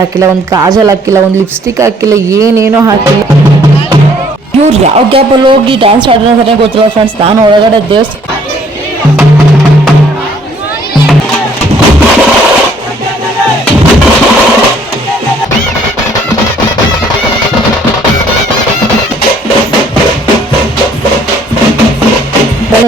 ಹಾಕಿಲ್ಲ, ಒಂದು ಕಾಜಲ್ ಹಾಕಿಲ್ಲ, ಒಂದು ಲಿಪ್ಸ್ಟಿಕ್ ಹಾಕಿಲ್ಲ, ಏನೇನೋ ಹಾಕಿಲ್ಲ ಇವ್ರು ಯಾವ ಗ್ಯಾಪಲ್ಲಿ ಹೋಗಿ ಡ್ಯಾನ್ಸ್ ಅಂತಾನೆ ಗೊತ್ತಿಲ್ಲ ಫ್ರೆಂಡ್ಸ್ ನಾನು ಒಳಗಡೆ ದೇವಸ್ಥಾನ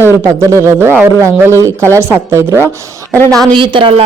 ಅವರು ಪಕ್ಕದಲ್ಲಿರೋದು ಅವರು ರಂಗೋಲಿ ಕಲರ್ಸ್ ಹಾಕ್ತಾ ಇದ್ರು. ಅಂದ್ರೆ ನಾನು ಈ ತರ ಅಲ್ಲ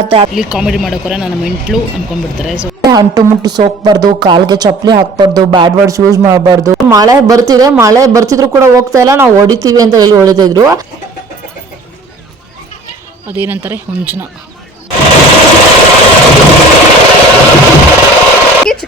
ಕಾಮಿಡಿ ಮಾಡೋಕೋರೆ ನನ್ನ ಮೆಂಟ್ಲು ಅನ್ಕೊಂಡ್ಬಿಡ್ತಾರೆ. ಸೊ ಅಂಟು ಮುಟ್ಟು ಸೋಕ್ಬಾರ್ದು ಕಾಲ್ಗೆ ಚಪ್ಪಲಿ ಹಾಕ್ಬಾರ್ದು ಬ್ಯಾಡ್ ವರ್ಡ್ಸ್ ಯೂಸ್ ಮಾಡಬಾರ್ದು. ಮಳೆ ಬರ್ತಿದೆ ಮಳೆ ಬರ್ತಿದ್ರು ಕೂಡ ಹೋಗ್ತಾ ಇಲ್ಲ ನಾವು ಹೊಡಿತೀವಿ ಅಂತ ಹೇಳಿ ಹೊಡಿತಾ ಇದ್ರು ಅದೇನಂತಾರೆ ಹುಂಚನ.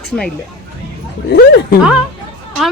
ಸ್ಮೈಲ್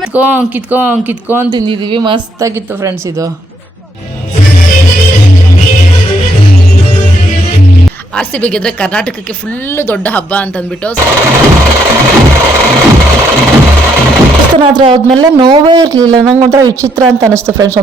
ಕಿತ್ಕೊಂಡ್ ಕಿತ್ಕೊಂಡ್ ಕಿತ್ಕೊಂಡ್ ತಿಂದಿದೀವಿ ಮಸ್ತಾಗಿತ್ತು ಫ್ರೆಂಡ್ಸ್ ಇದು. ಆರ್ ಸಿ ಬೇಕಿದ್ರೆ ಕರ್ನಾಟಕಕ್ಕೆ ಫುಲ್ ದೊಡ್ಡ ಹಬ್ಬ ಅಂತ ಅಂದ್ಬಿಟ್ಟು ಆದ್ಮೇಲೆ ಹತ್ರ ಹೋದ್ಮೇಲೆ ನೋವೇ ಇರ್ಲಿಲ್ಲ. ನಂಗೆ ಒಂಥರ ವಿಚಿತ್ರ ಅಂತ ಅನಿಸ್ತು ಫ್ರೆಂಡ್ಸ್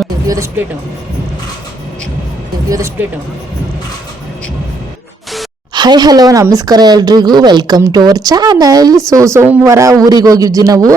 ಹಾಯ್ ಹಲೋ ನಮಸ್ಕಾರ ಎಲ್ರಿಗೂ. Welcome to our channel so ಸೋಮವಾರ ಊರಿಗೆ ಹೋಗಿದ್ವಿ ನಾವು.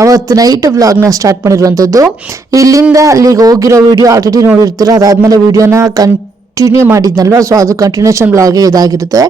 ಅವತ್ತು ನೈಟ್ ವ್ಲಾಗ್ನ ಸ್ಟಾರ್ಟ್ ಮಾಡಿರುವಂಥದ್ದು ಇಲ್ಲಿಂದ ಅಲ್ಲಿಗೆ ಹೋಗಿರೋ ವಿಡಿಯೋ ಆಲ್ರೆಡಿ ನೋಡಿರ್ತೀರ. ಅದಾದಮೇಲೆ ವಿಡಿಯೋನ ಕಂಟಿನ್ಯೂ ಮಾಡಿದ್ನಲ್ವ? ಸೊ ಅದು ಕಂಟಿನ್ಯೂಷನ್ ವ್ಲಾಗೇ ಇದಾಗಿರುತ್ತೆ.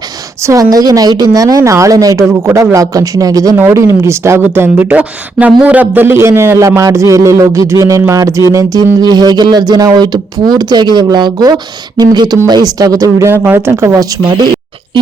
ಸೊ ಹಾಗಾಗಿ ನೈಟಿಂದಾನೇ ನಾಳೆ ನೈಟ್ವರೆಗೂ ಕೂಡ ವ್ಲಾಗ್ ಕಂಟಿನ್ಯೂ ಆಗಿದೆ. ನೋಡಿ ನಿಮ್ಗೆ ಇಷ್ಟ ಆಗುತ್ತೆ ಅಂದ್ಬಿಟ್ಟು ನಮ್ಮೂರ ಹಬ್ಬದಲ್ಲಿ ಏನೇನೆಲ್ಲ ಮಾಡಿದ್ವಿ ಎಲ್ಲೆಲ್ಲಿ ಹೋಗಿದ್ವಿ ಏನೇನು ಮಾಡಿದ್ವಿ ಏನೇನು ತಿಂದ್ವಿ ಹೇಗೆಲ್ಲ ದಿನ ಹೋಯ್ತು ಪೂರ್ತಿಯಾಗಿದೆ ವ್ಲಾಗು ನಿಮಗೆ ತುಂಬ ಇಷ್ಟ ಆಗುತ್ತೆ. ವಿಡಿಯೋನ ಮಾಡೋ ತನಕ ವಾಚ್ ಮಾಡಿ.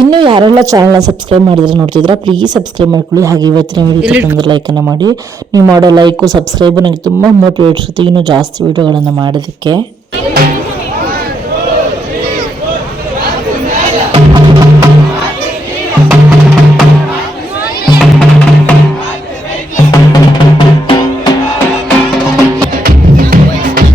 ಇನ್ನು ಯಾರೆಲ್ಲ ಚಾನಲ್ನ ಸಬ್ಸ್ಕ್ರೈಬ್ ಮಾಡಿದ್ರೆ ನೋಡ್ತಿದ್ರೆ ಪ್ಲೀಸ್ ಸಬ್ಸ್ಕ್ರೈಬ್ ಮಾಡ್ಕೊಳ್ಳಿ. ಹಾಗೆ ಇವತ್ತಿನ ವಿಡಿಯೋ ಲೈಕ್ ಅನ್ನ ಮಾಡಿ. ನೀವು ಮಾಡೋ ಲೈಕು ಸಬ್ಸ್ಕ್ರೈಬ್ ನನಗೆ ತುಂಬ ಮೋಟಿವೇಟ್ ಇರುತ್ತೆ. ಇನ್ನೂ ಜಾಸ್ತಿ ವಿಡಿಯೋಗಳನ್ನು ಮಾಡೋದಕ್ಕೆ.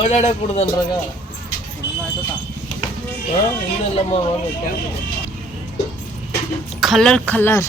ಓಡಾಡಕ್ ಕುಡ್ದನ್ರಾಗ ಇನ್ನೆಲ್ಲಮ್ಮ ಕಲರ್ ಕಲರ್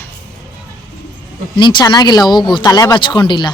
ನೀನ್ ಚೆನ್ನಾಗಿಲ್ಲ ಹೋಗು. ತಲೆ ಬಚ್ಕೊಂಡಿಲ್ಲ.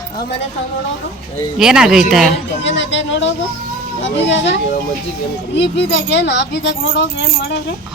ಏನಾಗೈತೆ?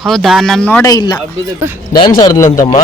ಹೌದಾ? ನಾನು ನೋಡೇ ಇಲ್ಲ. ಡ್ಯಾನ್ಸ್ ಆಡ್ಲಂತಮ್ಮ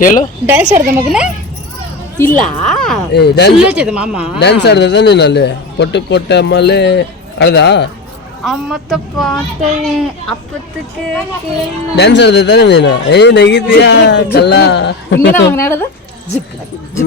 ಕೇಳು. ಡ್ಯಾನ್ಸ್ ಆಡ್ದ ಮಗನೇ? ಇಲ್ಲ. ಏ ಡ್ಯಾನ್ಸ್ ಮಾಮ. ಡ್ಯಾನ್ಸ್ ಆಡ್ದ ನೀನು ಅಲ್ಲಿ? ಪಟ್ಟು ಕೊಟ್ಟೆ ಆಮೇಲೆ ಆಡ್ದ ಅಮ್ಮತ್ತಪ್ಪ ಅಪ್ಪತ್ತಕ್ಕೆ ಡ್ಯಾನ್ಸ್ ಆಡ್ದ ತಾನೆ ನೀನು? ಏ ನಗಿತೀಯಾ ಕಲ್ಲ.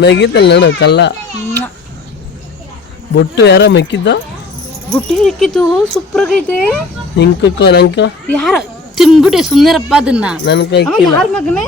ನಗಿತಲ್ಲ ನೋಡು ಕಲ್ಲ. ಬೊಟ್ಟು ಯಾರ ಮೆಕ್ಕಿದ್ದ? ಬುಟ್ಟಿ ಸಿಕ್ಕಿತು ಸೂಪರ್ ಆಗೈತೆ ನಿಂಕಕ್ಕೋ ನಂಕ ಯಾರ? ತಿನ್ಬಿಟ್ಟೆ ಸುಮ್ಮನೆರಪ್ಪ ಅದನ್ನ. ನನ್ನ ಕೈ ಯಾರ ಮಗನೇ?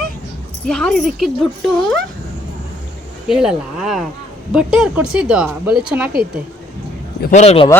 ಯಾರು ಇದಕ್ಕಿದ್ ಬಿಟ್ಟು? ಹೇಳಲ್ಲ. ಬಟ್ಟೆ ಯಾರು ಕೊಡ್ಸಿದ್ದು? ಬಳಿ ಚೆನ್ನಾಗೈತೆ ಹೋರಾಗ್ಲಮ್ಮ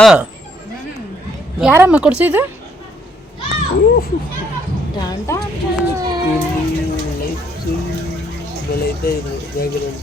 ಯಾರಮ್ಮ ಕೊಡ್ಸಿದ್ದು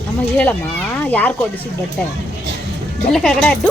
ಅಮ್ಮ ಹೇಳಮ್ಮ ಯಾರು ಕೊಡಿಸಿದ ಬಟ್ಟೆ? ಬಿಡ್ಲ ಕೆಳಗಡೆ ಅಡ್ಡು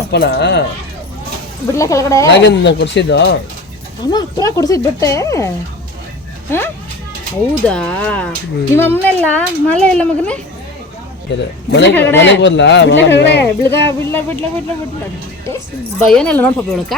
ಅಪ್ಪನ? ಬಿಡ್ಲ ಕೆಳಗಡೆ ಕೊಡಿಸಿದ್ದು? ಅಮ್ಮ ಅಪ್ಪನ ಕೊಡ್ಸಿದ್ ಬಟ್ಟೆ? ಹೌದಾ? ನಿಮ್ಮ ಅಮ್ಮನೆಲ್ಲ ಮಳೆ ಇಲ್ಲ ಮಗನೇ? ಭಯನೆಲ್ಲ ನೋಡ್ ಪಾಪ ಇವಳಕ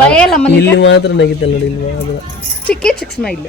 ಭಯ ಇಲ್ಲ ಮನೆ ಇಲ್ಲಿ ಮಾತ್ರ ನಗಿತಲ್ಲ ನೋಡಿ ಇಲ್ಲಿ ಮಾತ್ರ. ಚಿಕ್ಕಿ ಚಿಕ್ಕ ಸ್ಮೈಲ್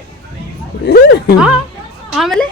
ಆಮೇಲೆ?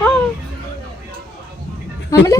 ಆ. ಆಮೇಲೆ?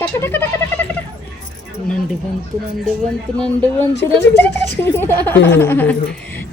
ಟಕ ಟಕ ಟಕ ಟಕ ಟಕ ಟಕ. ನಂಡು ಬಂತು ನಂಡು ಬಂತು ನಂಡು ಬಂತು ನಂಡು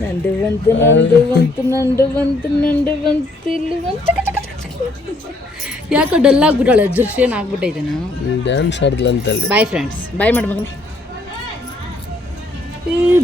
ನಂಡು ಬಂತು ನಂಡು ಬಂತು ನಂಡು ಬಂತು ನಂಡು ಬಂತು ಇಲ್ಲಿ ಬಂತು ಟಕ ಟಕ ಟಕ ಟಕ. ಯಾಕೋ ಡಲ್ ಆಗ್ಬಿಟ್ಟಾಳೆ ಜರ್ಷನ್ ಆಗ್ಬಿಟ್ಟೈತೆ ನಾನು. ಡ್ಯಾನ್ಸ್ ಆಡ್ಲಂತಲ್ಲಿ ಬಾಯ್ ಫ್ರೆಂಡ್ಸ್ ಬಾಯ್ ಮಾಡಿ ಮಗನೇ.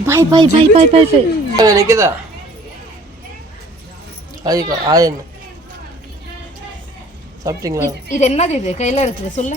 ಬಾಯ್ ಬಾಯ್ ಬಾಯ್ ಬಾಯ್ ಬಾಯ್ ಬಾಯ್ ನಿಕ್ಕಿದ ಆಯ್ಕ ಆಯನ್ ಸಾಫ್ಟಿಂಗ್ ಇದು ಎನ್ನದಿದೆ ಕೈಲ ಇರ್ತದೆ ಸುಳ್ಳ?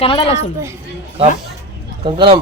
ಕನ್ನಡಲ್ಲ ಸುಳ್ಳು? ಕಂಕಣಂ.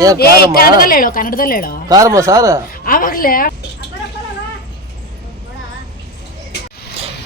ಏ ಏ ಕಾರಮ್ಮ. ಕನ್ನಡದಲ್ಲಿ ಹೇಳೋ ಕನ್ನಡದಲ್ಲಿ ಹೇಳೋ. ಕಾರಮ್ಮ ಸಾರ. ಆವಾಗಲೇ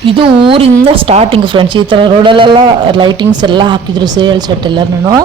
ಇದು ಊರಿಂದ ಸ್ಟಾರ್ಟಿಂಗ್ ಫ್ರೆಂಡ್ಸ್ ಈ ಥರ ರೋಡಲ್ಲೆಲ್ಲ ಲೈಟಿಂಗ್ಸ್ ಎಲ್ಲ ಹಾಕಿದ್ರು ಸೀರಿಯಲ್ ಸೆಟ್ ಎಲ್ಲರೂ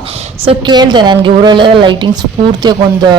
ಸೊ ಕೇಳಿದೆ ನನಗೆ ಊರಲ್ಲೆಲ್ಲ ಲೈಟಿಂಗ್ಸ್ ಪೂರ್ತಿಯಾಗಿ ಒಂದು,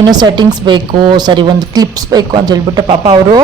ಏನೋ ಸೆಟ್ಟಿಂಗ್ಸ್ ಬೇಕು, ಸರಿ, ಒಂದು ಕ್ಲಿಪ್ಸ್ ಬೇಕು ಅಂತ ಹೇಳ್ಬಿಟ್ಟು ಪಾಪ ಅವರು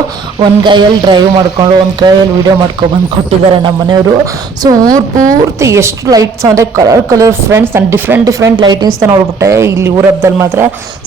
ಒಂದು ಕೈಯಲ್ಲಿ ಡ್ರೈವ್ ಮಾಡ್ಕೊಂಡು, ಒಂದು ಕೈಯಲ್ಲಿ ವಿಡಿಯೋ ಮಾಡ್ಕೊಂಡು ಬಂದು ಕೊಟ್ಟಿದ್ದಾರೆ ನಮ್ಮ ಮನೆಯವರು. ಸೊ ಊರು ಪೂರ್ತಿ ಎಷ್ಟು ಲೈಟ್ಸ್ ಅಂದರೆ ಕಲರ್ ಕಲರ್ ಫ್ರೆಂಡ್ಸ್ ನಾನು ಡಿಫ್ರೆಂಟ್ ಡಿಫ್ರೆಂಟ್ ಲೈಟಿಂಗ್ಸ್ನ ನೋಡ್ಬಿಟ್ಟೆ. ಇಲ್ಲಿ ಊರ ಹಬ್ಬದಲ್ಲಿ ಮಾತ್ರ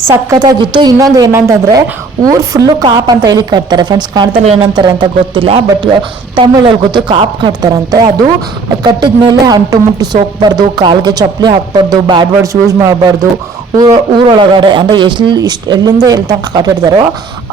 ಸಖತ್ತಾಗಿತ್ತು. ಇನ್ನೊಂದು ಏನಂತಂದರೆ, ಊರು ಫುಲ್ಲು ಕಾಪ್ ಅಂತ ಹೇಳಿ ಕಟ್ತಾರೆ. ಫ್ರೆಂಡ್ಸ್ ಕಾಣ್ತಾರೆ ಏನಂತಾರೆ ಅಂತ ಗೊತ್ತಿಲ್ಲ ಬಟ್ ತಮಿಳಲ್ಲಿ ಗೊತ್ತು, ಕಾಪ್ ಕಟ್ತಾರಂತೆ. ಅದು ಕಟ್ಟಿದ ಮೇಲೆ ಅಂಟು ಮುಟ್ಟು ಸೋಕ್ಬಾರ್ದು, ಕಾಲ್ಗೆ ಚಪ್ಪಲಿ ಹಾಕ್ಬಾರ್ದು, ಬ್ಯಾಡ್ ವರ್ಡ್ಸ್ ಯೂಸ್ ಮಾಡಬಾರ್ದು. ಊರ ಊರೊಳಗಡೆ ಅಂದರೆ ಎಷ್ಟು ಇಷ್ಟು, ಎಲ್ಲಿಂದ ಎಲ್ಲಿ ತನಕ ಕಟ್ಟಿರ್ತಾರೋ,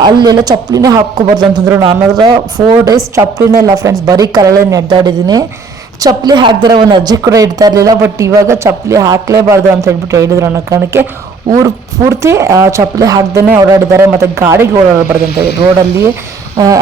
ಅಲ್ಲೆಲ್ಲ ಚಪ್ಪಲಿನೇ ಹಾಕ್ಕೋಬಾರ್ದು ಅಂತಂದ್ರು. ನಾನು ಫೋರ್ ಡೇಸ್ ಚಪ್ಪಲಿನೇ ಇಲ್ಲ ಫ್ರೆಂಡ್ಸ್ ಬರೀ ಕರಳೆ ನೆಡ್ದಾಡಿದ್ದೀನಿ ಚಪ್ಪಲಿ ಹಾಕಿದ್ರೆ ಒಂದು ಅಜ್ಜಿ ಕೂಡ ಇಡ್ತಾ ಇರಲಿಲ್ಲ ಬಟ್ ಇವಾಗ ಚಪ್ಪಲಿ ಹಾಕಲೇಬಾರ್ದು ಅಂತ ಹೇಳ್ಬಿಟ್ಟು ಹೇಳಿದ್ರು ಅನ್ನೋ ಕಾರಣಕ್ಕೆ ಊರು ಪೂರ್ತಿ ಚಪ್ಪಲಿ ಹಾಕ್ದೇ ಓಡಾಡಿದ್ದಾರೆ, ಮತ್ತು ಗಾಡಿಗೆ ಓಡಾಡಬಾರ್ದಂತೆ ರೋಡಲ್ಲಿ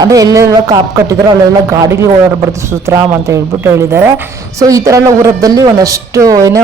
ಅಂದರೆ ಎಲ್ಲೆಲ್ಲ ಕಾಪ್ ಕಟ್ಟಿದಾರೋ ಅಲ್ಲೆಲ್ಲ ಗಾಡಿಗೆ ಓಡಾಡಬಾರ್ದು ಸುತ್ರಾಮ್ ಅಂತ ಹೇಳ್ಬಿಟ್ಟು ಹೇಳಿದ್ದಾರೆ. ಸೊ ಈ ಥರ ಎಲ್ಲ ಊರದಲ್ಲಿ ಒಂದಷ್ಟು ಏನೋ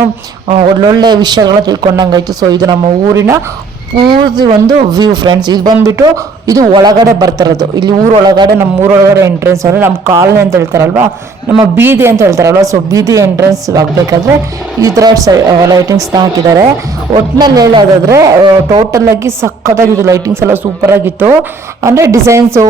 ಒಳ್ಳೊಳ್ಳೆ ವಿಷಯಗಳ ತಿಳ್ಕೊಂಡಂಗಾಯ್ತು. ಸೊ ಇದು ನಮ್ಮ ಊರಿನ ಪೂರ್ತಿ ಒಂದು ವ್ಯೂ ಫ್ರೆಂಡ್ಸ್ ಇದು ಬಂದ್ಬಿಟ್ಟು ಇದು ಒಳಗಡೆ ಬರ್ತಿರೋದು ಇಲ್ಲಿ ಊರೊಳಗಡೆ ನಮ್ಮ ಊರೊಳಗಡೆ ಎಂಟ್ರೆನ್ಸ್ ಅಂದರೆ ನಮ್ಮ ಕಾಲನಿ ಅಂತ ಹೇಳ್ತಾರಲ್ವಾ? ನಮ್ಮ ಬೀದಿ ಅಂತ ಹೇಳ್ತಾರಲ್ವಾ? ಸೊ ಬೀದಿ ಎಂಟ್ರೆನ್ಸ್ ಆಗಬೇಕಾದ್ರೆ ಈ ಥರ ಲೈಟಿಂಗ್ಸ್ನ ಹಾಕಿದ್ದಾರೆ. ಒಟ್ಟಿನಲ್ಲಿ ಹೇಳೋದಾದರೆ ಟೋಟಲಾಗಿ ಸಖತ್ತಾಗಿತ್ತು ಲೈಟಿಂಗ್ಸ್ ಎಲ್ಲ ಸೂಪರಾಗಿತ್ತು ಅಂದರೆ ಡಿಸೈನ್ಸು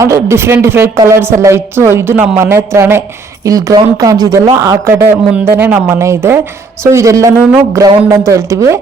ಅಂದರೆ ಡಿಫ್ರೆಂಟ್ ಡಿಫ್ರೆಂಟ್ ಕಲರ್ಸ್ ಎಲ್ಲ ಇತ್ತು. ಇದು ನಮ್ಮ ಮನೆ ಹತ್ರನೇ. ಇಲ್ಲಿ ಗ್ರೌಂಡ್ ಕಾಣಿಸಿದೆಲ್ಲ ಆ ಕಡೆ ಮುಂದೆನೇ ನಮ್ಮ ಮನೆ ಇದೆ. ಸೊ ಇದೆಲ್ಲನೂ ಗ್ರೌಂಡ್ ಅಂತ ಹೇಳ್ತೀವಿ.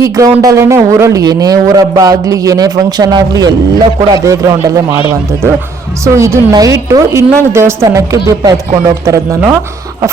ಈ ಗ್ರೌಂಡಲ್ಲೇ ಊರಲ್ಲಿ ಏನೇ ಊರಬ್ಬ ಆಗಲಿ, ಏನೇ ಫಂಕ್ಷನ್ ಆಗಲಿ, ಎಲ್ಲ ಕೂಡ ಅದೇ ಗ್ರೌಂಡಲ್ಲೇ ಮಾಡುವಂಥದ್ದು. ಸೊ ಇದು ನೈಟು ಇನ್ನೊಂದು ದೇವಸ್ಥಾನಕ್ಕೆ ದೀಪ ಎತ್ಕೊಂಡು ಹೋಗ್ತಾ ಇರೋದು ನಾನು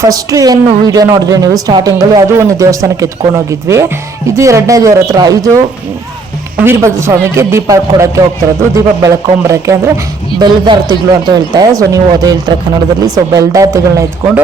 ಫಸ್ಟು ಏನು ವಿಡಿಯೋ ನೋಡಿದ್ರೆ ನೀವು ಸ್ಟಾರ್ಟಿಂಗಲ್ಲಿ ಅದು ಒಂದು ದೇವಸ್ಥಾನಕ್ಕೆ ಎತ್ಕೊಂಡು ಹೋಗಿದ್ವಿ. ಇದು ಎರಡನೇ ದೇವ್ರ ಹತ್ರ. ಇದು ವೀರಭದ್ರ ಸ್ವಾಮಿಗೆ ದೀಪ ಕೊಡೋಕ್ಕೆ ಹೋಗ್ತಿರೋದು, ದೀಪ ಬೆಳ್ಕೊಂಬರೋಕ್ಕೆ ಅಂದರೆ ಬೆಲ್ದಾರ್ತಿಗಳು ಅಂತ ಹೇಳ್ತಾರೆ. ಸೊ ನೀವು ಅದೇ ಹೇಳ್ತಾರೆ ಕನ್ನಡದಲ್ಲಿ. ಸೊ ಬೆಲ್ದಾರ್ತಿಗಳನ್ನ ಎತ್ಕೊಂಡು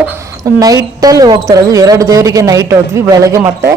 ನೈಟಲ್ಲಿ ಹೋಗ್ತಿರೋದು. ಎರಡು ದೇವರಿಗೆ ನೈಟ್ ಹೋದ್ವಿ. ಬೆಳಗ್ಗೆ ಮತ್ತೆ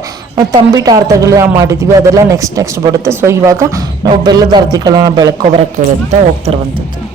ತಂಬಿಟ್ಟು ಆರತಿಗಳನ್ನ ಮಾಡಿದ್ವಿ. ಅದೆಲ್ಲ ನೆಕ್ಸ್ಟ್ ನೆಕ್ಸ್ಟ್ ಬರುತ್ತೆ. ಸೊ ಇವಾಗ ನಾವು ಬೆಲ್ಲದ ಆರತಿಗಳನ್ನ ಬೆಳ್ಕೊಬರಕ್ಕೆ ಅಂತ ಹೋಗ್ತಿರುವಂಥದ್ದು.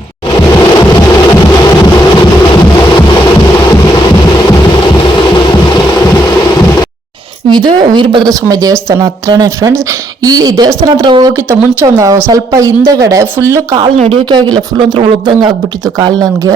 ಇದು ವೀರಭದ್ರ ಸ್ವಾಮಿ ದೇವಸ್ಥಾನ ಹತ್ರನೇ ಫ್ರೆಂಡ್ಸ್ ಈ ದೇವಸ್ಥಾನ ಹತ್ರ ಹೋಗೋಕ್ಕಿಂತ ಮುಂಚೆ ಒಂದು ಸ್ವಲ್ಪ ಹಿಂದೆಗಡೆ ಫುಲ್ಲು ಕಾಲು ನಡೆಯೋಕೆ ಆಗಿಲ್ಲ. ಫುಲ್ ಒಂಥರ ಉಳ್ದಂಗೆ ಆಗ್ಬಿಟ್ಟಿತ್ತು ಕಾಲು ನನಗೆ.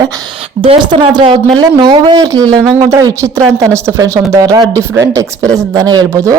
ದೇವಸ್ಥಾನ ಹತ್ರ ಹೋದ್ಮೇಲೆ ನೋವೇ ಇರಲಿಲ್ಲ. ನಂಗೆ ಒಂಥರ ವಿಚಿತ್ರ ಅಂತ ಅನಿಸ್ತು ಫ್ರೆಂಡ್ಸ್ ಒಂಥರ ಡಿಫ್ರೆಂಟ್ ಎಕ್ಸ್ಪೀರಿಯನ್ಸ್ ಅಂತಲೇ ಹೇಳ್ಬೋದು.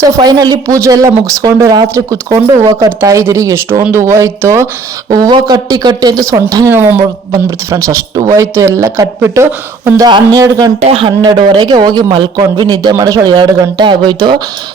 ಸೊ ಫೈನಲಿ ಪೂಜೆ ಎಲ್ಲ ಮುಗಿಸ್ಕೊಂಡು ರಾತ್ರಿ ಕುತ್ಕೊಂಡು ಹೂವು ಕಟ್ತಾ ಇದ್ದೀರಿ. ಎಷ್ಟೊಂದು ಹೂವು ಇತ್ತು. ಹೂವು ಕಟ್ಟಿ ಕಟ್ಟಿ ಅಂತ ಸೊಂಟನೇ ನೋವು ಬಂದ್ಬಿಡ್ತು ಫ್ರೆಂಡ್ಸ್ ಅಷ್ಟು ಹೂವು ಇತ್ತು. ಎಲ್ಲ ಕಟ್ಬಿಟ್ಟು ಒಂದು ಹನ್ನೆರಡು ಗಂಟೆ ಹನ್ನೆರಡುವರೆಗೆ ಹೋಗಿ ಮಲ್ಕೊಂಡ್ವಿ. ನಿದ್ದೆ ಮಾಡಿಸೋಳು ಎರಡು ಗಂಟೆ ಆಗೋಯ್ತು.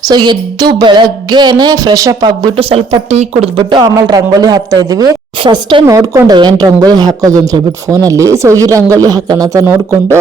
ಸೊ ಎದ್ದು ಬೆಳಗ್ಗೆನೆ ಫ್ರೆಶ್ ಅಪ್ ಆಗ್ಬಿಟ್ಟು ಸ್ವಲ್ಪ ಟೀ ಕುಡಿದ್ಬಿಟ್ಟು ಆಮೇಲೆ ರಂಗೋಲಿ ಹಾಕ್ತಾ ಇದೀವಿ ಫಸ್ಟೇ ನೋಡ್ಕೊಂಡೆ ಏನು ರಂಗೋಲಿ ಹಾಕೋದು ಅಂತ ಹೇಳ್ಬಿಟ್ಟು ಫೋನಲ್ಲಿ ಸೊ ಈ ರಂಗೋಲಿ ಹಾಕೋಣ ಅಂತ ನೋಡಿಕೊಂಡು,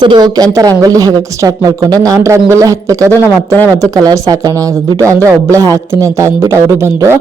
ಸರಿ ಓಕೆ ಅಂತ ರಂಗೋಲಿ ಹಾಕೋಕ್ಕೆ ಸ್ಟಾರ್ಟ್ ಮಾಡಿಕೊಂಡೆ. ನಾನು ರಂಗೋಲಿ ಹಾಕಬೇಕಾದ್ರೆ ನಮ್ಮ ಅತ್ತನೇ ಮತ್ತು ಕಲರ್ಸ್ ಹಾಕೋಣ ಅಂದ್ಬಿಟ್ಟು, ಅಂದರೆ ಒಬ್ಬಳೇ ಹಾಕ್ತೀನಿ ಅಂತ ಅಂದ್ಬಿಟ್ಟು ಅವರು ಬಂದರು.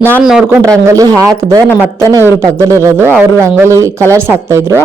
ನಾನು ನೋಡ್ಕೊಂಡು ರಂಗೋಲಿ ಹಾಕಿದೆ, ನಮ್ಮ ಅತ್ತನೇ ಇವರು ಪಕ್ಕದಲ್ಲಿರೋದು ಅವರು ರಂಗೋಲಿ ಕಲರ್ಸ್ ಹಾಕ್ತಾಯಿದ್ರು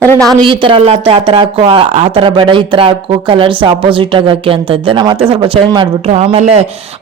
ಅಂದರೆ ನಾನು ಈ ಥರ ಅಲ್ಲ ಆ ಥರ ಹಾಕು, ಆ- ಥರ ಬೇಡ, ಈ ಥರ ಹಾಕು ಕಲರ್ಸ್ ಆಪೋಸಿಟ್ ಆಗಿ ಹಾಕಿ ಅಂತ ಇದ್ದೆ. ನಮ್ಮ ಮತ್ತೆ ಸ್ವಲ್ಪ ಚೇಂಜ್ ಮಾಡಿಬಿಟ್ರು. ಆಮೇಲೆ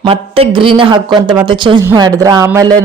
ಮತ್ತೆ ಗ್ರೀನೇ ಹಾಕು ಅಂತ ಮತ್ತೆ ಚೇಂಜ್ ಮಾಡಿದ್ರು. ಆಮೇಲೆ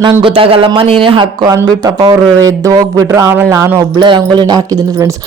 ನಂಗೆ ಗೊತ್ತಾಗಲ್ಲಮ್ಮ, ನೀನೇ ಹಾಕು ಅಂದ್ಬಿಟ್ಟು ಪಾಪ ಅವರು ಎದ್ದು ಹೋಗ್ಬಿಟ್ರು. ಆಮೇಲೆ ನಾನು ಒಬ್ಬಳೇ ರಂಗೋಲಿನ ಹಾಕಿದ್ದೀನಿ ಫ್ರೆಂಡ್ಸ್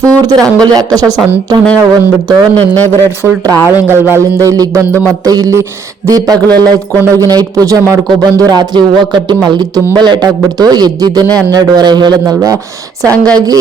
ಪೂರ್ತಿ ರಂಗೋಲಿ ಹಾಕೋಷ್ಟು ನೋವು ಬಂದ್ಬಿಡ್ತು ನಿನ್ನೆ ಬೇರೆ ಫುಲ್ ಟ್ರಾವೆಲಿಂಗ್ ಅಲ್ವಾ? ಅಲ್ಲಿಂದ ಇಲ್ಲಿಗೆ ಬಂದು ಮತ್ತೆ ಇಲ್ಲಿ ದೀಪಗಳೆಲ್ಲ ಎತ್ಕೊಂಡೋಗಿ ನೈಟ್ ಪೂಜೆ ಮಾಡ್ಕೊಬಂದು ರಾತ್ರಿ ಹೂವು ಕಟ್ಟಿ ಮಲ್ಗಿ ತುಂಬ ಲೇಟ್ ಆಗಿಬಿಡ್ತು. ಎದ್ದಿದ್ದೇನೆ ಹನ್ನೆರಡುವರೆ ಹೇಳದ್ನಲ್ವಾ? ಸೊ ಹಂಗಾಗಿ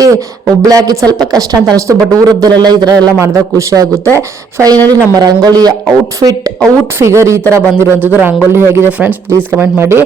ಒಬ್ಳೆ ಹಾಕಿದ್ದು ಸ್ವಲ್ಪ ಕಷ್ಟ ಅಂತ ಅನಿಸ್ತು. ಬಟ್ ಊರದ್ದಲ್ಲೆಲ್ಲ ಈ ಥರ ಎಲ್ಲ ಮಾಡಿದಾಗ ಖುಷಿ ಆಗುತ್ತೆ. ಫೈನಲಿ ನಮ್ಮ ರಂಗೋಲಿ ಔಟ್ಫಿಟ್ ಔಟ್ ಫಿಗರ್ ಈ ಥರ ಬಂದಿರುವಂಥದ್ದು ರಂಗೋಲಿ ಹೇಗಿದೆ ಫ್ರೆಂಡ್ಸ್ ಪ್ಲೀಸ್ ಕಮೆಂಟ್ ಮಾಡಿ.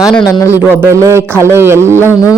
ನಾನು ನನ್ನಲ್ಲಿರುವ ಬೆಲೆ, ಕಲೆ ಎಲ್ಲನೂ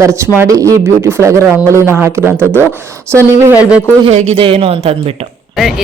ಖರ್ಚು ಮಾಡಿ ಈ ಬ್ಯೂಟಿಫುಲ್ ಆಗಿರೋ ರಂಗೋಲಿನ ಹಾಕಿರುವಂಥದ್ದು. ಸೊ ನೀವೇ ಹೇಳಬೇಕು ಹೇಗಿದೆ, ಏನು ಅಂತ ಅಂದ್ಬಿಟ್ಟು.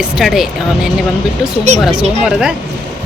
ಎಸ್ಟರ್ಡೇ ನಿನ್ನೆ ಬಂದುಬಿಟ್ಟು ಸೋಮವಾರ, ಸೋಮವಾರದ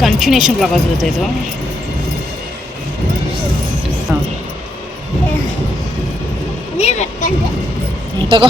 ಕಂಟಿನ್ಯೂಷನ್ ಬ್ಲಾಗ್ ಆಗಿರುತ್ತೆ ಇದು. ತಗೋ.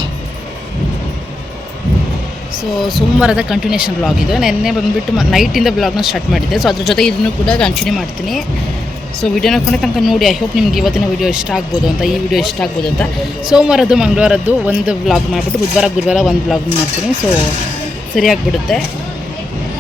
ಸೊ ಸೋಮವಾರದ ಕಂಟಿನ್ಯೂಷನ್ ಬ್ಲಾಗ್ ಇದು. ನಿನ್ನೆ ಬಂದುಬಿಟ್ಟು ನೈಟಿಂದ ಬ್ಲಾಗ್ನ ಸ್ಟಾರ್ಟ್ ಮಾಡಿದ್ದೆ. ಸೊ ಅದ್ರ ಜೊತೆ ಇದನ್ನು ಕೂಡ ಕಂಟಿನ್ಯೂ ಮಾಡ್ತೀನಿ. ಸೊ ವಿಡಿಯೋನ ಕೊನೆ ತನಕ ನೋಡಿ ಐ ಹೋಪ್ ನಿಮ್ಗೆ ಇವತ್ತಿನ ವಿಡಿಯೋ ಇಷ್ಟ ಆಗ್ಬೋದು ಅಂತ, ಈ ವಿಡಿಯೋ ಇಷ್ಟ ಆಗ್ಬೋದು ಅಂತ. ಸೋಮವಾರದ್ದು, ಮಂಗಳವಾರದ್ದು ಒಂದು ಬ್ಲಾಗ್ ಮಾಡಿಬಿಟ್ಟು, ಬುಧವಾರ, ಗುರುವಾರ ಒಂದು ಬ್ಲಾಗ್ ಮಾಡ್ತೀನಿ. ಸೊ ಸರಿಯಾಗಿಬಿಡುತ್ತೆ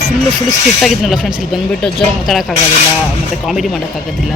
ಫುಲ್ಲು ಫುಲ್ ಸ್ಟ್ರಿಕ್ಟ್ ಆಗಿದ್ನಲ್ಲ ಫ್ರೆಂಡ್ಸ್ ಇಲ್ಲಿ ಬಂದುಬಿಟ್ಟು ಜ್ವರ ಮಾತಾಡೋಕ್ಕಾಗೋದಿಲ್ಲ, ಮತ್ತು ಕಾಮಿಡಿ ಮಾಡೋಕ್ಕಾಗೋದಿಲ್ಲ.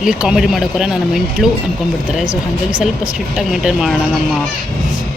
ಇಲ್ಲಿ ಕಾಮಿಡಿ ಮಾಡೋಕ್ಕೋರೆ ನನ್ನ ಮೆಂಟ್ಲು ಅಂದ್ಕೊಂಡ್ಬಿಡ್ತಾರೆ ಸೊ ಹಾಗಾಗಿ ಸ್ವಲ್ಪ ಸ್ಟ್ರಿಕ್ಟಾಗಿ ಮೇಂಟೈನ್ ಮಾಡೋಣ, ನಮ್ಮ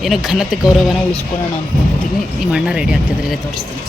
ಏನೋ ಘನತೆ, ಗೌರವನ ಉಳಿಸ್ಕೊಳ್ಳೋಣ ಅಂದ್ಕೊಂಡಿದ್ದೀನಿ ನಿಮ್ಮ ಅಣ್ಣ ರೆಡಿ ಆಗ್ತಿದ್ರೆ ತೋರಿಸ್ತೀನಿ.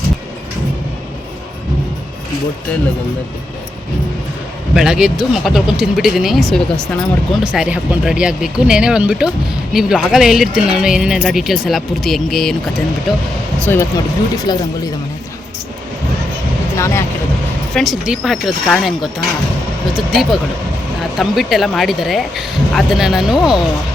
ಬೊಟ್ಟೆ ಇಲ್ಲ ಗಂಧಕ್ಕೆ ಬೆಳಗ್ಗೆ ಎದ್ದು ಮುಖ ತೊಳ್ಕೊಂಡು ತಿಂದ್ಬಿಟ್ಟಿದ್ದೀನಿ. ಸೊ ಇವಾಗ ಸ್ನಾನ ಮಾಡ್ಕೊಂಡು ಸ್ಯಾರಿ ಹಾಕ್ಕೊಂಡು ರೆಡಿ ಆಗಬೇಕು. ನೇನೆ ಬಂದ್ಬಿಟ್ಟು ನೀವು ಆಗಲ್ಲ ಹೇಳಿರ್ತೀನಿ ನಾನು ಏನೇನೆಲ್ಲ ಡೀಟೇಲ್ಸ್ ಎಲ್ಲ ಪೂರ್ತಿ ಹೆಂಗೆ, ಏನು ಕತೆ ಅಂದ್ಬಿಟ್ಟು. ಸೊ ಇವತ್ತು ನೋಡಿ ಬ್ಯೂಟಿಫುಲ್ ಆಗಿ ರಂಗೋಲಿ ಇದೆ ಮನೆ ಹತ್ರ. ಇದು ನಾನೇ ಹಾಕಿರೋದು. ಫ್ರೆಂಡ್ಸ್ ಇದು ದೀಪ ಹಾಕಿರೋದು ಕಾರಣ ಏನು ಗೊತ್ತಾ? ಇವತ್ತು ದೀಪಗಳು. ತಂಬಿಟ್ಟೆಲ್ಲ ಮಾಡಿದ್ದಾರೆ. ಅದನ್ನು ನಾನು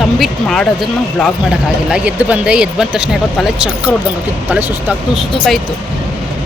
ತಂಬಿಟ್ಟು ಮಾಡೋದನ್ನು ಬ್ಲಾಗ್ ಮಾಡೋಕ್ಕಾಗಿಲ್ಲ. ಎದ್ದು ಬಂದೆ, ಎದ್ದು ಬಂದ ತಕ್ಷಣ ಯಾಕೋ ತಲೆ ಚಕ್ಕರ್ ಹೊಡ್ದಂಗೆ ತಲೆ ಸುಸ್ತಾಗ್ತು ಸುಸ್ತಾ ಇತ್ತು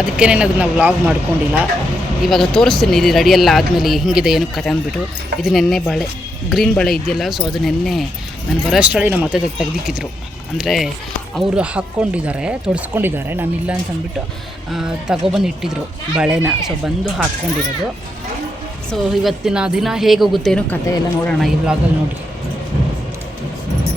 ಅದಕ್ಕೆ ನಾನು ಅದನ್ನು ವ್ಲಾಗ್ ಮಾಡ್ಕೊಂಡಿಲ್ಲ. ಇವಾಗ ತೋರಿಸ್ತೀನಿ, ಇದು ರೆಡಿ ಎಲ್ಲ ಆದಮೇಲೆ ಹಿಂಗಿದೆ ಏನು ಕತೆ ಅಂದ್ಬಿಟ್ಟು. ಇದು ನೆನ್ನೆ ಬಳೆ ಗ್ರೀನ್ ಬಳೆ ಇದೆಯಲ್ಲ ಸೊ ಅದು ನೆನ್ನೆ ನಾನು ಬರೋಷ್ಟರಲ್ಲಿ ನಮ್ಮ ಮತ್ತೆ ತೆಗೆದಿಕ್ಕಿದ್ರು. ಅಂದರೆ ಅವರು ಹಾಕ್ಕೊಂಡಿದ್ದಾರೆ, ತೊಡಸ್ಕೊಂಡಿದ್ದಾರೆ, ನಾನು ಇಲ್ಲ ಅಂತ ಅಂದ್ಬಿಟ್ಟು ತಗೊಬಂದು ಇಟ್ಟಿದ್ರು ಬಳೆನ. ಸೊ ಬಂದು ಹಾಕ್ಕೊಂಡಿರೋದು. ಸೊ ಇವತ್ತಿನ ದಿನ ಹೇಗೋಗುತ್ತೆ ಏನೋ ಕತೆ ಎಲ್ಲ ನೋಡೋಣ ಈ ವ್ಲಾಗಲ್ಲಿ ನೋಡಿ.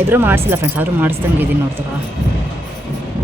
ಐಬ್ರೋ ಮಾಡಿಸಿಲ್ಲ ಫ್ರೆಂಡ್ಸ್ ಆದರೂ ಮಾಡಿಸ್ದಂಗೆ ಇದೀನಿ ನೋಡ್ತಾರ?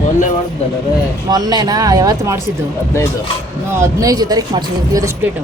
ಮೊನ್ನೆ ಮಾಡಿದ್ದಲ್ಲ ಅದೇ. ಮೊನ್ನೆನಾ? ಯಾವತ್ತು ಮಾಡಿಸಿದ್ದು? ಹದಿನೈದು. ಹದಿನೈದು ತಾರೀಕು ಮಾಡಿಸಿದ್ದು. ಇವತ್ತು ಡೇಟು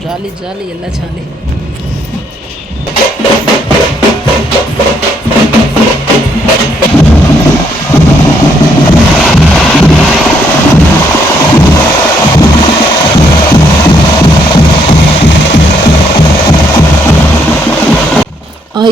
ಜಾಲಿ ಜಾಲಿ ಎಲ್ಲ ಜಾಲಿ.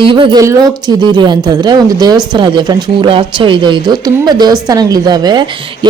ಇವಾಗ ಎಲ್ಲಿ ಹೋಗ್ತಿದ್ದೀರಿ ಅಂತಂದರೆ ಒಂದು ದೇವಸ್ಥಾನ ಇದೆ ಫ್ರೆಂಡ್ಸ್ ಊರ ಆಚೆ ಇದೆ ಇದು. ತುಂಬ ದೇವಸ್ಥಾನಗಳಿದ್ದಾವೆ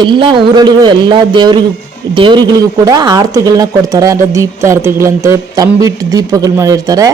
ಎಲ್ಲ ಊರಲ್ಲಿರೋ ಎಲ್ಲ ದೇವರಿಗೂ, ದೇವರುಗಳಿಗೂ ಕೂಡ ಆರತಿಗಳನ್ನ ಕೊಡ್ತಾರೆ. ಅಂದರೆ ದೀಪ ಆರತಿಗಳಂತೆ ತಂಬಿಟ್ಟು ದೀಪಗಳು ಮಾಡಿರ್ತಾರೆ.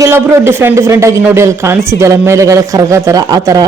ಕೆಲವೊಬ್ಬರು ಡಿಫ್ರೆಂಟ್ ಡಿಫ್ರೆಂಟಾಗಿ ನೋಡಿ ಅಲ್ಲಿ ಕಾಣಿಸಿದೆಯಲ್ಲ ಮೇಲೆಗಳ ಕರಗ ಥರ, ಆ ಥರ.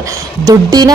ದುಡ್ಡಿನ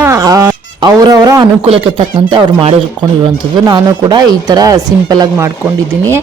ಅವರವರ ಅನುಕೂಲಕ್ಕೆ ತಕ್ಕಂತೆ ಅವ್ರು ಮಾಡಿರ್ಕೊಂಡಿರುವಂಥದ್ದು. ನಾನು ಕೂಡ ಈ ಥರ ಸಿಂಪಲಾಗಿ ಮಾಡ್ಕೊಂಡಿದ್ದೀನಿ.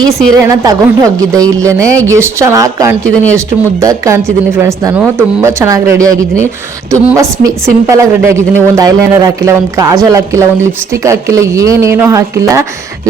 ಈ ಸೀರೆನ ತಗೊಂಡು ಹೋಗಿದ್ದೆ ಇಲ್ಲೇ ಎಷ್ಟು ಚೆನ್ನಾಗಿ ಕಾಣ್ತಿದ್ದೀನಿ, ಎಷ್ಟು ಮುದ್ದಾಗಿ ಕಾಣ್ತಿದ್ದೀನಿ ಫ್ರೆಂಡ್ಸ್ ನಾನು. ತುಂಬ ಚೆನ್ನಾಗಿ ರೆಡಿ ಆಗಿದ್ದೀನಿ. ತುಂಬ ಸ್ಮಿ ಸಿಂಪಲಾಗಿ ರೆಡಿ ಆಗಿದ್ದೀನಿ. ಒಂದು ಐಲೈನರ್ ಹಾಕಿಲ್ಲ, ಒಂದು ಕಾಜಲ್ ಹಾಕಿಲ್ಲ, ಒಂದು ಲಿಪ್ಸ್ಟಿಕ್ ಹಾಕಿಲ್ಲ, ಏನೇನೋ ಹಾಕಿಲ್ಲ.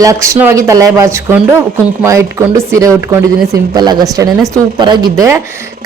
ಲಕ್ಷಣವಾಗಿ ತಲೆ ಬಾಚ್ಕೊಂಡು ಕುಂಕುಮ ಇಟ್ಕೊಂಡು ಸೀರೆ ಉಟ್ಕೊಂಡಿದ್ದೀನಿ. ಸಿಂಪಲಾಗಿ ಆಗಿ ಅಷ್ಟೇನೆ. ಸೂಪರ್ ಆಗಿದ್ದೆ.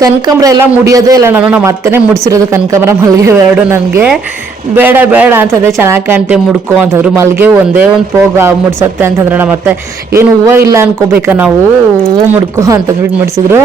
ಕನಕಾಂಬ್ರ ಎಲ್ಲ ಮುಡಿಯೋದೇ ಇಲ್ಲ ನಾನು. ನಮ್ಮ ಅತ್ತೆನೇ ಮುಡಿಸಿರೋದು ಕನಕಾಂಬ್ರ ಮಲ್ಲಿಗೆ ಎರಡು ನನಗೆ. ಬೇಡ ಬೇಡ ಅಂತಂದ್ರೆ ಚೆನ್ನಾಗಿ ಕಾಣ್ತೆ, ಮುಡ್ಕೊ ಅಂತಂದ್ರು. ಮಲ್ಲಿಗೆ ಒಂದೇ ಒಂದು ಪೋಗ ಮುಡ್ಸತ್ತೆ ಅಂತಂದ್ರೆ ನಮ್ಮ ಅತ್ತೆ, ಏನು ಹೂವು ಇಲ್ಲ ಅನ್ಕೋಬೇಕಾ ನಾವು? ಹೂವು ಮುಡ್ಕೊ ಅಂತಂದ್ಬಿಟ್ಟು ಮುಡಿಸಿದ್ರು.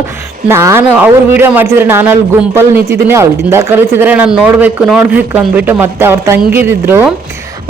ನಾನು ಅವ್ರು ವಿಡಿಯೋ ಮಾಡ್ತಿದ್ರೆ ನಾನು ಅಲ್ಲಿ ಗುಂಪಲ್ಲಿ ನಿಂತಿದ್ದೀನಿ, ಅಲ್ಲಿಂದ ಕರೀತಿದ್ರೆ, ನಾನು ನೋಡಬೇಕು ನೋಡಬೇಕು ಅಂದ್ಬಿಟ್ಟು ಮತ್ತೆ ಅವ್ರ ತಂಗಿರಿದ್ರು.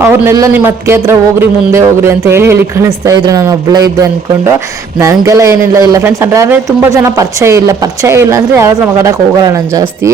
ಅವ್ರನ್ನೆಲ್ಲ ನಿಮ್ಮ ಅತ್ತಿಗೆ ಹತ್ರ ಹೋಗ್ರಿ, ಮುಂದೆ ಹೋಗ್ರಿ ಅಂತ ಹೇಳಿ ಹೇಳಿ ಕಳಿಸ್ತಾ ಇದ್ರು. ನಾನು ಒಬ್ಬಳೇ ಇದ್ದೆ ಅಂದ್ಕೊಂಡು ನನಗೆಲ್ಲ ಏನಿಲ್ಲ. ಇಲ್ಲ ಫ್ರೆಂಡ್ಸ್ ಅಂದರೆ ಅದೇ ತುಂಬ ಜನ ಪರಿಚಯ ಇಲ್ಲ. ಪರಿಚಯ ಇಲ್ಲ ಅಂದರೆ ಯಾರಾದ್ರೂ ಮಗಾಡಕ್ಕೆ ಹೋಗಲ್ಲ ನಾನು ಜಾಸ್ತಿ.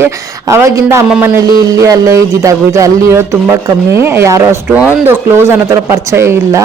ಅವಾಗಿಂದ ಅಮ್ಮ ಮನೇಲಿ ಇಲ್ಲಿ, ಅಲ್ಲೇ ಇದ್ದಿದ್ದಾಗೋಯ್ತು ಅಲ್ಲಿ ಇರೋದು ತುಂಬ ಕಮ್ಮಿ. ಯಾರು ಅಷ್ಟೊಂದು ಕ್ಲೋಸ್ ಅನ್ನೋ ಥರ ಪರಿಚಯ ಇಲ್ಲ.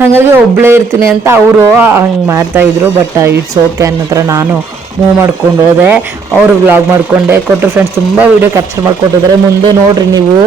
ಹಾಗಾಗಿ ಒಬ್ಬಳೇ ಇರ್ತೀನಿ ಅಂತ ಅವರು ಹಂಗೆ ಮಾಡ್ತಾಯಿದ್ರು ಬಟ್ ಇಟ್ಸ್ ಓಕೆ ಅನ್ನೋ ಥರ ನಾನು ಮೂವ್ ಮಾಡ್ಕೊಂಡು ಹೋದೆ. ಅವರು ವ್ಲಾಗ್ ಮಾಡ್ಕೊಂಡೆ. ಕೊಟ್ಟರು ಫ್ರೆಂಡ್ಸ್ ತುಂಬ ವೀಡಿಯೋ ಕ್ಯಾಪ್ಚರ್ ಮಾಡ್ಕೊಟ್ಟಿದ್ದಾರೆ. ಮುಂದೆ ನೋಡ್ರಿ ನೀವು.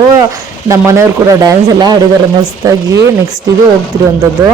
ನಮ್ಮ ಮನೆಯವ್ರು ಕೂಡ ಡ್ಯಾನ್ಸ್ ಎಲ್ಲ ಆಡಿದ್ದಾರೆ ಮಸ್ತಾಗಿ. ನೆಕ್ಸ್ಟ್ ಇದು ಹೋಗ್ತಿರುವಂಥದ್ದು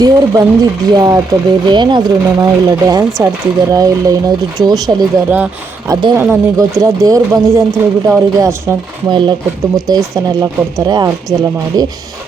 ದೇವ್ರು ಬಂದಿದ್ಯಾ ಅಥವಾ ಬೇರೆ ಏನಾದ್ರೂ ಇಲ್ಲ ಡ್ಯಾನ್ಸ್ ಆಡ್ತಿದ್ದಾರಾ ಇಲ್ಲ ಏನಾದರೂ ಜೋಶಲ್ಲಿದ್ದಾರಾ ಅದೇ ನನಗೆ ಗೊತ್ತಿಲ್ಲ. ದೇವ್ರು ಬಂದಿದೆ ಅಂತ ಹೇಳ್ಬಿಟ್ಟು ಅವರಿಗೆ ಅರ್ಶನ ಕುಂಕುಮ ಎಲ್ಲ ಕೊಟ್ಟು ಮುತ್ತೈಸ್ತಾನ ಎಲ್ಲ ಕೊಡ್ತಾರೆ, ಆರತಿ ಎಲ್ಲ ಮಾಡಿ.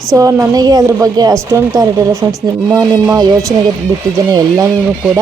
ಸೊ ನನಗೆ ಅದ್ರ ಬಗ್ಗೆ ಅಷ್ಟೊಂದು ಕ್ಲಾರಿಟಿ ಫ್ರೆಂಡ್ಸ್ ನಿಮ್ಮ ನಿಮ್ಮ ಯೋಚನೆಗೆ ಬಿಟ್ಟಿದ್ದೇನೆ ಎಲ್ಲನೂ ಕೂಡ.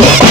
Yeah.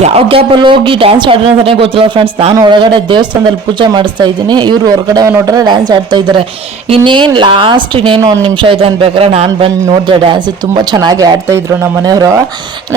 ಯಾವ ಗ್ಯಾಪಲ್ಲಿ ಹೋಗಿ ಡ್ಯಾನ್ಸ್ ಆಡಿರೋ ಅಂತಲೇ ಗೊತ್ತಿಲ್ಲ ಫ್ರೆಂಡ್ಸ್ ನಾನು ಒಳಗಡೆ ದೇವಸ್ಥಾನದಲ್ಲಿ ಪೂಜೆ ಮಾಡಿಸ್ತಾ ಇದ್ದೀನಿ. ಇವರು ಹೊರಗಡೆ ನೋಡಿದ್ರೆ ಡ್ಯಾನ್ಸ್ ಆಡ್ತಾ ಇದ್ದಾರೆ ಇನ್ನೇನು ಲಾಸ್ಟ್ ಇನ್ನೇನು ಒಂದು ನಿಮಿಷ ಇದೆ ಅನ್ಬೇಕಾದ್ರೆ ನಾನು ಬಂದು ನೋಡಿದೆ ಡ್ಯಾನ್ಸ್ ತುಂಬ ಚೆನ್ನಾಗಿ ಆಡ್ತಾ ಇದ್ರು ನಮ್ಮ ಮನೆಯವರು.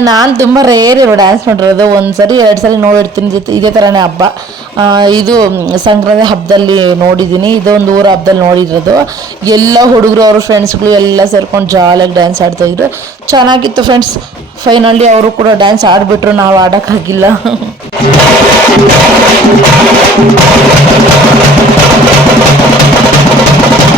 ನಾನು ತುಂಬ ರೇರ್ ಇರೋ ಡ್ಯಾನ್ಸ್ ನೋಡಿರೋದು. ಒಂದು ಸರಿ ಎರಡು ಸರಿ ನೋಡಿರ್ತೀನಿ. ಇದೇ- ಥರನೇ ಹಬ್ಬ. ಇದು ಸಂಕ್ರಾಂತಿ ಹಬ್ಬದಲ್ಲಿ ನೋಡಿದ್ದೀನಿ. ಇದೊಂದು ಊರ ಹಬ್ಬದಲ್ಲಿ ನೋಡಿರೋದು. ಎಲ್ಲ ಹುಡುಗರು ಅವರು ಫ್ರೆಂಡ್ಸ್ಗಳು ಎಲ್ಲ ಸೇರ್ಕೊಂಡು ಜಾಲಿಯಾಗಿ ಡ್ಯಾನ್ಸ್ ಆಡ್ತಾಯಿದ್ರು ಚೆನ್ನಾಗಿತ್ತು ಫ್ರೆಂಡ್ಸ್ ಫೈನಲಿ ಅವರು ಕೂಡ ಡ್ಯಾನ್ಸ್ ಆಡಿಬಿಟ್ರು. ನಾವು ಆಡೋಕ್ಕಾಗಿಲ್ಲ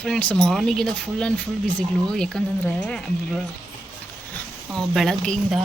ಫ್ರೆಂಡ್ಸ್ ಮಾರ್ನಿಂಗಿಂದ ಫುಲ್ ಆ್ಯಂಡ್ ಫುಲ್ ಬ್ಯುಸಿಗಳು ಯಾಕಂತಂದರೆ ಬೆಳಗ್ಗೆಯಿಂದ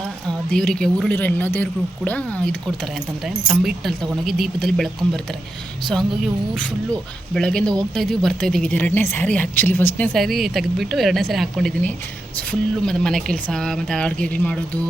ದೇವರಿಗೆ ಊರಲ್ಲಿರೋ ಎಲ್ಲ ದೇವ್ರಿಗೂ ಕೂಡ ಇದು ಕೊಡ್ತಾರೆ. ಅಂತಂದರೆ ತಂಬಿಟ್ಟಲ್ಲಿ ತೊಗೊಂಡೋಗಿ ದೀಪದಲ್ಲಿ ಬೆಳಕೊಂಬರ್ತಾರೆ ಸೊ ಹಂಗಾಗಿ ಊರು ಫುಲ್ಲು ಬೆಳಗ್ಗೆಯಿಂದ ಹೋಗ್ತಾ ಇದೀವಿ, ಬರ್ತಾ ಇದ್ದೀವಿ ಇದು ಎರಡನೇ ಸ್ಯಾರಿ ಆ್ಯಕ್ಚುಲಿ ಫಸ್ಟ್ನೇ ಸ್ಯಾರಿ ತೆಗೆದುಬಿಟ್ಟು ಎರಡನೇ ಸ್ಯಾರಿ ಹಾಕ್ಕೊಂಡಿದ್ದೀನಿ ಸೊ ಫುಲ್ಲು ಮತ್ತು ಮನೆ ಕೆಲಸ, ಮತ್ತು ಅಡುಗೆಗಳು ಮಾಡೋದು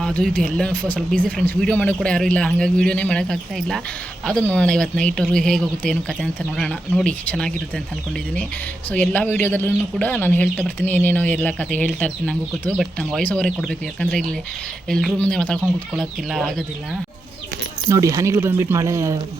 ಅದು ಇದು ಎಲ್ಲ ಸ್ವಲ್ಪ ಬಿಸಿ ಫ್ರೆಂಡ್ಸ್ ವೀಡಿಯೋ ಮಾಡೋ ಕೂಡ ಯಾರೂ ಇಲ್ಲ. ಹಾಗಾಗಿ ವೀಡಿಯೋನೇ ಮಾಡೋಕ್ಕಾಗ್ತಾ ಇಲ್ಲ. ಅದು ನೋಡೋಣ, ಇವತ್ತು ನೈಟವ್ರಿಗೆ ಹೇಗೆ ಹೋಗುತ್ತೆ, ಏನು ಕತೆ ಅಂತ ನೋಡೋಣ. ನೋಡಿ, ಚೆನ್ನಾಗಿರುತ್ತೆ ಅಂತ ಅಂದ್ಕೊಂಡಿದ್ದೀನಿ ಸೊ ಎಲ್ಲ ವೀಡಿಯೋದಲ್ಲೂ ಕೂಡ ನಾನು ಹೇಳ್ತಾ ಬರ್ತೀನಿ, ಏನೇನೋ ಎಲ್ಲ ಕತೆ ಹೇಳ್ತಾ ಇರ್ತೀನಿ ನನಗೂ ಗೊತ್ತು. ಬಟ್ ನಾನು ವಾಯ್ಸ್ ಓವರೇ ಕೊಡಬೇಕು. ಯಾಕಂದರೆ ಇಲ್ಲಿ ಎಲ್ಲರೂ ಮುಂದೆ ಮಾತಾಡ್ಕೊಂಡು ಕೂತ್ಕೊಳ್ಳೋಕ್ಕಿಲ್ಲ ಆಗೋದಿಲ್ಲ. ನೋಡಿ, ಹನಿಗಳು ಬಂದ್ಬಿಟ್ಟು ಮಳೆ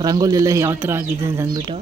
ರಂಗೋಲಿ ಎಲ್ಲ ಯಾವ ಥರ ಆಗಿದೆ ಅಂತ ಅಂದ್ಬಿಟ್ಟು.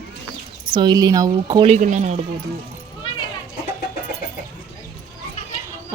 ಸೊ ಇಲ್ಲಿ ನಾವು ಕೋಳಿಗಳನ್ನ ನೋಡ್ಬೋದು.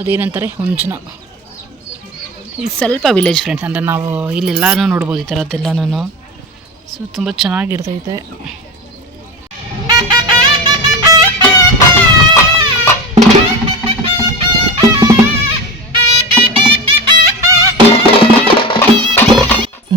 ಅದೇನಂತಾರೆ? ಹುಂಜನ ಇದು ಸ್ವಲ್ಪ ವಿಲೇಜ್ ಫ್ರೆಂಡ್ಸ್ ಅಂದರೆ ನಾವು ಇಲ್ಲೆಲ್ಲನೂ ನೋಡ್ಬೋದು ಈ ಥರದ್ದೆಲ್ಲನೂ ಸೊ ತುಂಬ ಚೆನ್ನಾಗಿರ್ತೈತೆ.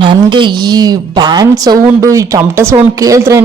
ನನಗೆ ಈ ಬ್ಯಾಂಡ್ ಸೌಂಡು ಈ ಟಮಟ ಸೌಂಡ್ ಕೇಳಿದ್ರೇ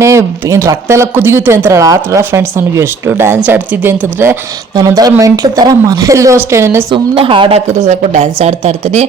ಏನು ರಕ್ತ ಎಲ್ಲ ಕುದಿಯುತ್ತೆ ಅಂತಾರಲ್ಲ, ಆ ಥರ ಫ್ರೆಂಡ್ಸ್ ನನಗೆ ಎಷ್ಟು ಡ್ಯಾನ್ಸ್ ಆಡ್ತಿದ್ದೆ ಅಂತಂದರೆ ನಾನು ಒಂಥರ ಮೆಂಟ್ಲು ಥರ ಮನೆಯಲ್ಲೂ ಅಷ್ಟೇನೆ ಸುಮ್ಮನೆ ಹಾಡು ಹಾಕಿದ್ರೆ ಸಾಕು ಡ್ಯಾನ್ಸ್ ಆಡ್ತಾ ಇರ್ತೀನಿ.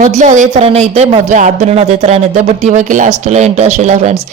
ಮೊದಲು ಅದೇ ಥರನೇ ಇದ್ದೆ, ಮದುವೆ ಆದ್ಮೇಲೆ ಅದೇ ಥರನೇ ಇದ್ದೆ ಬಟ್ ಇವಾಗೆಲ್ಲ ಅಷ್ಟೆಲ್ಲ ಇಂಟ್ರೆಸ್ಟ್ ಇಲ್ಲ ಫ್ರೆಂಡ್ಸ್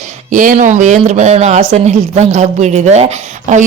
ಏನು ಏನ್ರ ಮೇಲೆ ಆಸೆನೇ ಇಲ್ದಂಗೆ ಆಗಿಬಿಟ್ಟಿದೆ.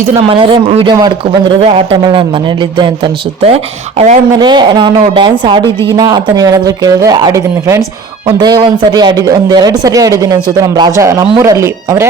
ಇದು ನಮ್ಮ ಮನೆಯವರೇ ವೀಡಿಯೋ ಮಾಡ್ಕೊ ಬಂದಿರೋದು, ಆ ಟೈಮಲ್ಲಿ ನಾನು ಮನೇಲಿದ್ದೆ ಅಂತ ಅನಿಸುತ್ತೆ. ಅದಾದಮೇಲೆ ನಾನು ಡ್ಯಾನ್ಸ್ ಆಡಿದ್ದೀನಾ ಅಂತ ಏನಾದರೂ ಕೇಳಿದ್ರೆ ಆಡಿದ್ದೀನಿ ಫ್ರೆಂಡ್ಸ್ ಒಂದೇ ಒಂದು ಸರಿ ಆಡಿದ ಒಂದು ಎರಡು ಸರಿ ಆಡಿದ್ದೀನಿ ಅನ್ಸುತ್ತೆ ನಮ್ಮ ರಾಜ, ನಮ್ಮೂರಲ್ಲಿ. ಅಂದರೆ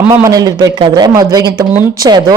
ಅಮ್ಮ ಮನೇಲಿ ಇರ್ಬೇಕಾದ್ರೆ ಮದುವೆಗಿಂತ ಮುಂಚೆ ಅದು,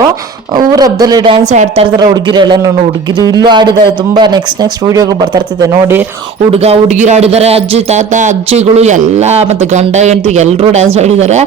ಊರ ಹಬ್ಬದಲ್ಲಿ ಡ್ಯಾನ್ಸ್ ಆಡ್ತಾ ಇರ್ತಾರೆ ಹುಡುಗಿರೆಲ್ಲ ನಾನು ಹುಡುಗಿರು ಇಲ್ಲೂ ಆಡಿದ್ದಾರೆ, ತುಂಬಾ ನೆಕ್ಸ್ಟ್ ನೆಕ್ಸ್ಟ್ ವಿಡಿಯೋಗೆ ಬರ್ತಾ ಇತ್ತೆ ನೋಡಿ. ಹುಡುಗ, ಹುಡುಗಿರು ಆಡಿದ್ದಾರೆ, ಅಜ್ಜಿ, ತಾತ, ಅಜ್ಜಿಗಳು ಎಲ್ಲ, ಮತ್ತೆ ಗಂಡ, ಹೆಂಡತಿ ಎಲ್ಲರೂ ಡ್ಯಾನ್ಸ್ ಆಡಿದ್ದಾರೆ.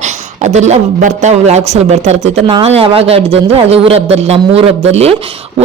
ಅದೆಲ್ಲ ಬರ್ತಾ ವ್ಲಾಗ್ಸಲ್ಲಿ ಬರ್ತಾ ಇರ್ತೈತೆ. ನಾನು ಯಾವಾಗ ಆಡಿದೆ ಅಂದ್ರೆ ಅದೇ ಊರ ಹಬ್ಬದಲ್ಲಿ ನಮ್ಮ ಊರ ಹಬ್ಬದಲ್ಲಿ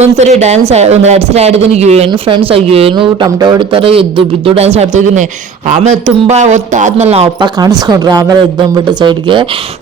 ಒಂದ್ಸರಿ ಡ್ಯಾನ್ಸ್ ಒಂದು ಎರಡು ಸರಿ ಆಡಿದ್ದೀನಿ. ಏನು ಫ್ರೆಂಡ್ಸ್ ಏನು ಟಮಟ ಹೊಡಿತಾರೆ, ಎದ್ದು ಬಿದ್ದು ಡ್ಯಾನ್ಸ್ ಆಡ್ತಿದ್ದೀನಿ ಆಮೇಲೆ ತುಂಬಾ ಹೊತ್ತು ಆದ್ಮೇಲೆ ನಾವು ಅಪ್ಪ ಕಾಣಿಸ್ಕೊಂಡ್ರು, ಆಮೇಲೆ ಇದು ಬಂದ್ಬಿಟ್ಟು ಸೈಡ್ಗೆ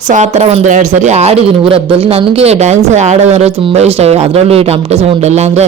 ಸೊ ಆ ಥರ ಒಂದು ಎರಡು ಸರಿ ಆಡಿದ್ದೀನಿ ಊರ ಹಬ್ಬದಲ್ಲಿ ನನಗೆ ಡ್ಯಾನ್ಸ್ ಆಡೋದಂದ್ರೆ ತುಂಬ ಇಷ್ಟ. ಅದರಲ್ಲೂ ಈ ಟಮಟೆ ಸೌಂಡ್ ಎಲ್ಲ ಅಂದರೆ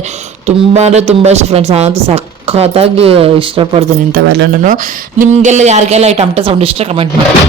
ತುಂಬ ಅಂದರೆ ತುಂಬ ಇಷ್ಟ ಫ್ರೆಂಡ್ಸ್ ನಾನಂತೂ ಸಖತ್ತಾಗಿ ಇಷ್ಟಪಡ್ತೀನಿ ನಾನು ನಿಮಗೆಲ್ಲ ಯಾರಿಗೆಲ್ಲ ಈ ಟಮಟೆ ಸೌಂಡ್ ಇಷ್ಟ ಕಮೆಂಟ್ ಮಾಡಿ.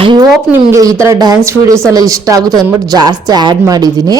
ಐ ಹೋಪ್ ನಿಮಗೆ ಈ ಥರ ಡ್ಯಾನ್ಸ್ ವೀಡಿಯೋಸ್ ಎಲ್ಲ ಇಷ್ಟ ಆಗುತ್ತೆ ಅಂದ್ಬಿಟ್ಟು ಜಾಸ್ತಿ ಆ್ಯಡ್ ಮಾಡಿದ್ದೀನಿ.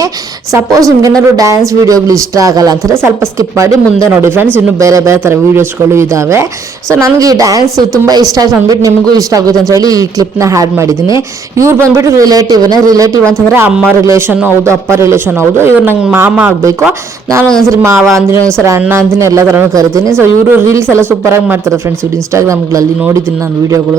ಸಪೋಸ್ ನಿಮ್ಗೇನಾದ್ರು ಡ್ಯಾನ್ಸ್ ವೀಡಿಯೋಗಳು ಇಷ್ಟ ಆಗಲ್ಲ ಅಂತಂದರೆ ಸ್ವಲ್ಪ ಸ್ಕಿಪ್ ಮಾಡಿ ಮುಂದೆ ನೋಡಿ ಫ್ರೆಂಡ್ಸ್ ಇನ್ನೂ ಬೇರೆ ಬೇರೆ ಥರ ವೀಡಿಯೋಸ್ಗಳು ಇದ್ದಾವೆ ಸೊ ನನಗೆ ಈ ಡ್ಯಾನ್ಸ್ ತುಂಬ ಇಷ್ಟ ಆಯ್ತು ಅಂದ್ಬಿಟ್ಟು ನಿಮಗೂ ಇಷ್ಟ ಆಗುತ್ತೆ ಅಂತ ಹೇಳಿ ಈ ಕ್ಲಿಪ್ನ ಆ್ಯಡ್ ಮಾಡಿದ್ದೀನಿ. ಇವ್ರು ಬಂದ್ಬಿಟ್ಟು ರಿಲೇಟಿವ್ನೇ ರಿಲೇಟಿವ್ ಅಂತಂದರೆ ಅಮ್ಮ ರಿಲೇಷನ್ ಹೌದು, ಅಪ್ಪ ರಿಲೇಷನ್ ಹೌದು, ಇವ್ರು ನಂಗೆ ಮಾಮ ಆಗಬೇಕು. ನಾನು ಒಂದೊಂದ್ಸರಿ ಮಾವ ಅಂದಿನಿ, ಒಂದ್ಸರಿ ಅಣ್ಣ ಅಂದಿನಿ, ಎಲ್ಲ ಥರನೂ ಕರಿತೀನಿ. ಸೊ ಇವರು ರೀಲ್ಸ್ ಎಲ್ಲ ಸೂಪರಾಗಿ ಮಾಡ್ತಾರೆ ಫ್ರೆಂಡ್ಸ್ ಇವ್ರು ಇನ್ಸ್ಟಾಗ್ರಾಮ್ಗಳಲ್ಲಿ ನೋಡಿದ್ದೀನಿ ನಾನು ವೀಡಿಯೋಗಳು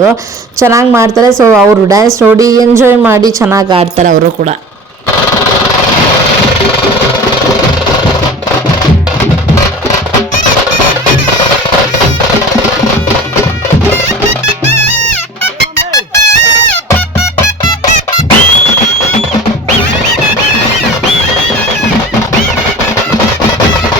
ಚೆನ್ನಾಗಿ ಮಾಡ್ತಾರೆ. ಸೊ ಅವರು ಡ್ಯಾನ್ಸ್ ನೋಡಿ ಎಂಜಾಯ್ ಮಾಡಿ ಚೆನ್ನಾಗಿ ಆಡ್ತಾರೆ ಅವರು ಕೂಡ.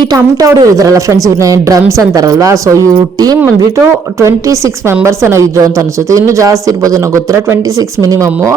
ಈ ಟಮ್ ಅವರು ಇದ್ದಾರಲ್ಲ ಫ್ರೆಂಡ್ಸ್ ಇವ್ರನ್ನ ಡ್ರಮ್ಸ್ ಅಂತಾರಲ್ವಾ? ಸೊ ಇವ್ರ ಟೀಮ್ ಬಂದ್ಬಿಟ್ಟು ಟ್ವೆಂಟಿ ಸಿಕ್ಸ್ ಮೆಂಬರ್ಸ್ ಏನೋ ಇದ್ರು ಅಂತ ಅನ್ಸುತ್ತೆ. ಇನ್ನೂ ಜಾಸ್ತಿ ಇರ್ಬೋದು ಏನೋ ಗೊತ್ತಿಲ್ಲ ಟ್ವೆಂಟಿ ಸಿಕ್ಸ್ ಮಿನಿಮಮ್ಮು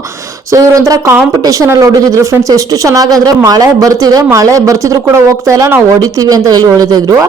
ಸೊ ಇವ್ರ ಒಂಥರ ಕಾಂಪಿಟೇಷನ್ ಅಲ್ಲಿ ಹೊಡಿತಿದ್ರು ಫ್ರೆಂಡ್ಸ್ ಎಷ್ಟು ಚೆನ್ನಾಗಿ ಅಂದ್ರೆ ಮಳೆ ಬರ್ತಿದೆ, ಮಳೆ ಬರ್ತಿದ್ರು ಕೂಡ ಹೋಗ್ತಾ ಇಲ್ಲ, ನಾವು ಹೊಡಿತೀವಿ ಅಂತ ಹೇಳಿ ಹೊಡಿತಿದ್ರು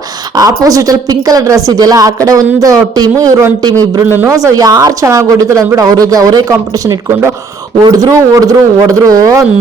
ಆಪೋಸಿಟ್ ಅಲ್ಲಿ ಪಿಂಕ್ ಕಲರ್ ಡ್ರೆಸ್ ಇದೆಯಲ್ಲ, ಆ ಕಡೆ ಒಂದು ಟೀಮು ಇವ್ರು ಒಂದು ಟೀಮ್ ಇಬ್ರು ಸೊ ಯಾರು ಚೆನ್ನಾಗಿ ಹೊಡಿತಾರೆ ಅಂದ್ಬಿಟ್ಟು ಅವ್ರಿಗೆ, ಅವರೇ ಕಾಂಪಿಟೇಷನ್ ಇಟ್ಕೊಂಡು ಹೊಡೆದ್ರು ಹೊಡೆದ್ರು ಹೊಡೆದ್ರು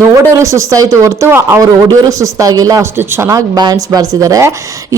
ನೋಡೋರಿಗೆ ಸುಸ್ತಾಯಿತು ಹೊರತು ಅವ್ರು ಹೊಡಿಯೋರಿಗೆ ಸುಸ್ತಾಗಿಲ್ಲ. ಅಷ್ಟು ಚೆನ್ನಾಗಿ ಬ್ಯಾಂಡ್ಸ್ ಬಾರಿಸಿದ್ದಾರೆ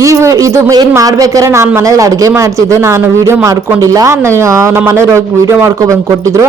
ಈ ಇದು ಏನು ಮಾಡ್ಬೇಕಾದ್ರೆ ನಾನು ಮನೇಲಿ ಅಡುಗೆ ಮಾಡ್ತಿದ್ದೆ, ನಾನು ವಿಡಿಯೋ ಮಾಡ್ಕೊಂಡಿಲ್ಲ. ನಮ್ಮ ಹೋಗಿ ವಿಡಿಯೋ ಮಾಡ್ಕೊ ಬಂದು ಕೊಟ್ಟಿದ್ರು.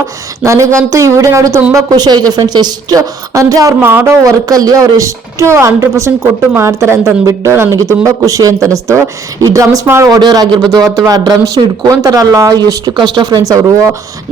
ನನಗಂತೂ ಈ ವಿಡಿಯೋ ನೋಡಿ ತುಂಬ ಖುಷಿ ಆಯಿತು ಫ್ರೆಂಡ್ಸ್ ಎಷ್ಟು, ಅಂದರೆ ಅವ್ರು ಮಾಡೋ ವರ್ಕಲ್ಲಿ ಅವ್ರು ಎಷ್ಟು ಹಂಡ್ರೆಡ್ ಪರ್ಸೆಂಟ್ ಕೊಟ್ಟು ಮಾಡ್ತಾರೆ ಅಂತ ಅಂದ್ಬಿಟ್ಟು ನನಗೆ ತುಂಬ ಖುಷಿ ಅಂತ ಅನಿಸ್ತು. ಈ ಡ್ರಮ್ಸ್ ಮಾಡಿ ಹೊಡೆಯೋರಾಗಿರ್ಬೋದು ಅಥವಾ ಡ್ರಮ್ಸ್ ಹಿಡ್ಕೊಂತಾರಲ್ಲ, ಎಷ್ಟು ಕಷ್ಟ ಫ್ರೆಂಡ್ಸ್ ಅವರು.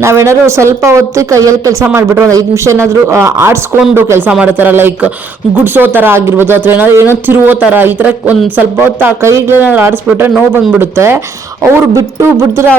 ನಾವೇನಾದ್ರು ಸ್ವಲ್ಪ ಹೊತ್ತು ಕೈಯಲ್ಲಿ ಕೆಲಸ ಮಾಡಿಬಿಟ್ರೆ ಒಂದು ಐದು ನಿಮಿಷ ಏನಾದರೂ ಆಡಿಸ್ಕೊಂಡು ಕೆಲಸ ಮಾಡ್ತಾರ ಲೈಕ್ ಗುಡ್ಸೋ ಥರ ಆಗಿರ್ಬೋದು, ಅಥವಾ ಏನಾದ್ರು ಏನೋ ತಿರುವೋ ಥರ ಈ ಥರ ಒಂದು ಸ್ವಲ್ಪ ಹೊತ್ತು ಆ ಕೈಗಳೇನಾದ್ರು ಆಡಿಸ್ಬಿಟ್ರೆ ನೋವು ಬಂದ್ಬಿಡುತ್ತೆ. ಅವರು ಬಿಟ್ಟು ಬಿಡ್ತಾರೆ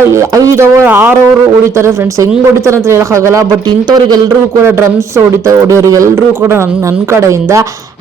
ಐದು ಅವರ್, ಆರು ಅವರ್ ಹೊಡಿತಾರೆ ಫ್ರೆಂಡ್ಸ್ ಹೆಂಗೆ ಹೊಡಿತಾರೆ ಅಂತ ಹೇಳೋಕ್ಕಾಗಲ್ಲ ಬಟ್ ಇಂಥವ್ರಿಗೆಲ್ರಿಗೂ ಕೂಡ ಡ್ರಮ್ಸ್ ಹೊಡಿತಾ ಹೊಡಿಯೋರಿಗೆಲ್ಲರೂ ಕೂಡ ನನ್ನ ನನ್ನ ಕಡೆಯಿಂದ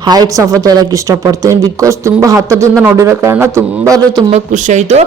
ಹೈಟ್ಸ್ ಆಫ್ ಅಂತ ಹೇಳೋಕ್ಕೆ ಇಷ್ಟಪಡ್ತೀನಿ. ಬಿಕಾಸ್ ತುಂಬ ಹತ್ತಿರದಿಂದ ನೋಡಿರೋ ಕಾರಣ ತುಂಬ ಅಂದರೆ ತುಂಬ ಖುಷಿ ಆಯಿತು.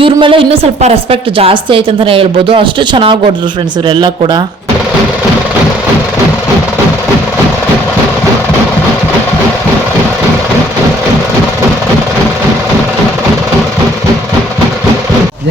ಇವ್ರ ಮೇಲೆ ಇನ್ನೂ ಸ್ವಲ್ಪ ರೆಸ್ಪೆಕ್ಟ್ ಜಾಸ್ತಿ ಆಯ್ತು ಅಂತಲೇ ಹೇಳ್ಬೋದು. ಅಷ್ಟು ಚೆನ್ನಾಗಿ ಹೊಡೆದ್ರು ಫ್ರೆಂಡ್ಸ್ ಇವರೆಲ್ಲ ಕೂಡ.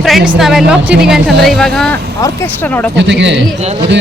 ಫ್ರೆಂಡ್ಸ್ ನಾವೆಲ್ಲ ಹೋಗ್ತಿದೀವಿ ಅಂತಂದ್ರೆ ಇವಾಗ ಆರ್ಕೆಸ್ಟ್ರಾ ನೋಡಕ್ ಹೋಗ್ತಿದೀವಿ.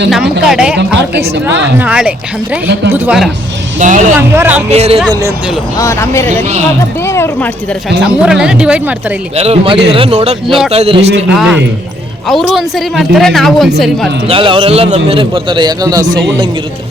ನಮ್ಮ ಕಡೆ ಆರ್ಕೆಸ್ಟ್ರಾ ನಾಳೆ ಅಂದ್ರೆ ಬುಧವಾರ. ಮಂಗಳವಾರ ನಮ್ಮ ಏರಿಯಾದಲ್ಲಿ ಅಂತ ಹೇಳು. ಆ, ನಮ್ಮ ಏರಿಯಾದಲ್ಲಿ. ಇವಾಗ ಬೇರೆಯವರು ಮಾಡ್ತಿದ್ದಾರೆ ಫ್ರೆಂಡ್ಸ್ ನಮ್ಮೂರಲ್ಲೆಲ್ಲ ಡಿವೈಡ್ ಮಾಡ್ತಾರೆ ಇಲ್ಲಿ. ಅವರು ಒಂದ್ಸರಿ ಮಾಡ್ತಾರೆ ನಾವು ಒಂದ್ಸರಿ ಮಾಡ್ತೀವಿ. ನಾಳೆ ಅವರೆಲ್ಲ ನಮ್ಮ ಏರಿಯಾಗೆ ಬರ್ತಾರೆ. ಯಾಕಂದ್ರೆ ಸೌಂಡ್ ಹಂಗಿರುತ್ತೆ.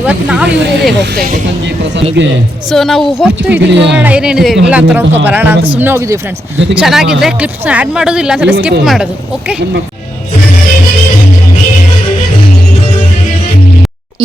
ಇವತ್ತು ನಾವು ಇವ್ರ ಏರಿಯಾಗೆ ಹೋಗ್ತಾ ಇದ್ದೀವಿ. ಸೊ ನಾವು ಹೋಗ್ತಾ ಇದ್ದೀವಿ. ನೋಡೋಣ ಏನೇನಿದೆ. ಇಲ್ಲ ಅಂತ ನೋಡ್ಕೊ ಬರೋಣ ಅಂತ ಸುಮ್ಮನೆ ಹೋಗಿದ್ವಿ ಫ್ರೆಂಡ್ಸ್ ಚೆನ್ನಾಗಿದ್ರೆ ಕ್ಲಿಪ್ಸ್ ಆ್ಯಡ್ ಮಾಡೋದು ಇಲ್ಲ ಅಂತಂದ್ರೆ ಸ್ಕಿಪ್ ಮಾಡೋದು. ಓಕೆ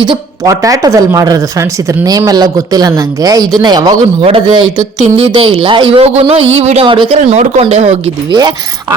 ಇದು ಪೊಟ್ಯಾಟೋದಲ್ಲಿ ಮಾಡಿರೋದು ಫ್ರೆಂಡ್ಸ್ ಇದ್ರ ನೇಮ್ ಎಲ್ಲ ಗೊತ್ತಿಲ್ಲ ನನಗೆ ಇದನ್ನ ಯಾವಾಗೂ ನೋಡೋದೇ ಆಯಿತು, ತಿಂದಿದ್ದೇ ಇಲ್ಲ. ಇವಾಗೂ ಈ ವಿಡಿಯೋ ಮಾಡ್ಬೇಕಾದ್ರೆ ನೋಡ್ಕೊಂಡೇ ಹೋಗಿದ್ದೀವಿ.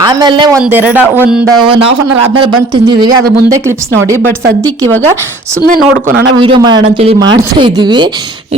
ಆಮೇಲೆ ಒಂದೆರಡು, ಒಂದು ಒನ್ ಹಾಫ್ ಅನ್ ಅವರ್ ಆದಮೇಲೆ ಬಂದು ತಿಂದಿದ್ದೀವಿ. ಅದು ಮುಂದೆ ಕ್ಲಿಪ್ಸ್ ನೋಡಿ ಬಟ್ ಸದ್ಯಕ್ಕೆ ಇವಾಗ ಸುಮ್ಮನೆ ನೋಡ್ಕೊಳೋಣ ವಿಡಿಯೋ ಮಾಡೋಣ ಅಂತೇಳಿ ಮಾಡ್ತಾ ಇದ್ದೀವಿ.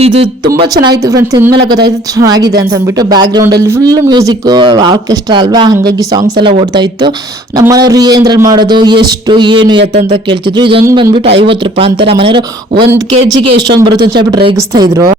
ಇದು ತುಂಬ ಚೆನ್ನಾಗಿತ್ತು ಫ್ರೆಂಡ್ಸ್ ತಿಂದಮೇಲೆ ಗೊತ್ತಾಯ್ತು ಚೆನ್ನಾಗಿದೆ ಅಂತ ಅಂದ್ಬಿಟ್ಟು ಬ್ಯಾಕ್ಗ್ರೌಂಡಲ್ಲಿ ಫುಲ್ ಮ್ಯೂಸಿಕ್ಕು ಆರ್ಕೆಸ್ಟ್ರಾ ಅಲ್ವಾ? ಹಾಗಾಗಿ ಸಾಂಗ್ಸ್ ಎಲ್ಲ ಓಡ್ತಾ ಇತ್ತು. ನಮ್ಮ ಮನೆಯವ್ರು ಏನ್ರಲ್ಲಿ ಮಾಡೋದು, ಎಷ್ಟು, ಏನು ಎತ್ತ ಅಂತ ಕೇಳ್ತಿದ್ರು. ಇದೊಂದು ಬಂದ್ಬಿಟ್ಟು ಐವತ್ತು ರೂಪಾಯಿ ಅಂತ ನಮ್ಮ ಮನೆಯವರು ಒಂದ್ ಕೆ ಜಿಗೆ ಎಷ್ಟೊಂದು ಬರುತ್ತೆ ಅಂತ ಹೇಳ್ಬಿಟ್ಟು ರೇಗಿಸ್ತಾ ಇದ್ರು.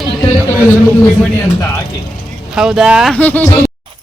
ಹೌದಾ?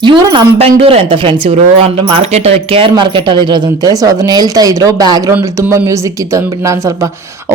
ಇವರು ನಮ್ಮ ಬೆಂಗಳೂರು ಅಂತ ಫ್ರೆಂಡ್ಸ್ ಇವರು. ಅಂದರೆ ಮಾರ್ಕೆಟಲ್ಲಿ ಕೇರ್ ಮಾರ್ಕೆಟಲ್ಲಿ ಇರೋದಂತೆ. ಸೊ ಅದನ್ನ ಹೇಳ್ತಾ ಇದ್ರು. ಬ್ಯಾಕ್ಗ್ರೌಂಡಲ್ಲಿ ತುಂಬ ಮ್ಯೂಸಿಕ್ ಇತ್ತು ಅಂದ್ಬಿಟ್ಟು ನಾನು ಸ್ವಲ್ಪ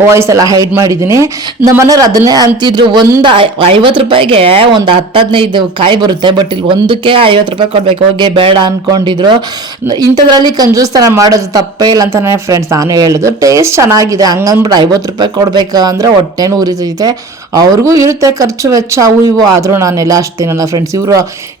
ವಾಯ್ಸ್ ಎಲ್ಲ ಹೈಡ್ ಮಾಡಿದ್ದೀನಿ ನಮ್ಮ ಮನೆಯವ್ರು ಅದನ್ನೇ ಅಂತಿದ್ರು. ಒಂದು ಐವತ್ತು ರೂಪಾಯಿಗೆ ಒಂದು ಹತ್ತು, ಹದಿನೈದು ಕಾಯಿ ಬರುತ್ತೆ. ಬಟ್ ಇಲ್ಲಿ ಒಂದಕ್ಕೆ ಐವತ್ತು ರೂಪಾಯಿ ಕೊಡಬೇಕು. ಹೋಗಿ ಬೇಡ ಅಂದ್ಕೊಂಡಿದ್ರು ಇಂಥದ್ರಲ್ಲಿ ಕಂಜೂಸ್ತನ ಮಾಡೋದು ತಪ್ಪೇ ಇಲ್ಲ ಅಂತಾನೆ ಫ್ರೆಂಡ್ಸ್ ನಾನು ಹೇಳೋದು. ಟೇಸ್ಟ್ ಚೆನ್ನಾಗಿದೆ. ಹಂಗಂದ್ಬಿಟ್ಟು ಐವತ್ತು ರೂಪಾಯಿ ಕೊಡಬೇಕು ಅಂದರೆ ಹೊಟ್ಟೆನೂ ಉರಿತೈತೆ ಅವ್ರಿಗೂ ಇರುತ್ತೆ ಖರ್ಚು ವೆಚ್ಚ, ಅವು ಇವು. ಆದರೂ ನಾನೆಲ್ಲ ಅಷ್ಟು ತಿನ್ನಲ್ಲ ಫ್ರೆಂಡ್ಸ್ ಇವರು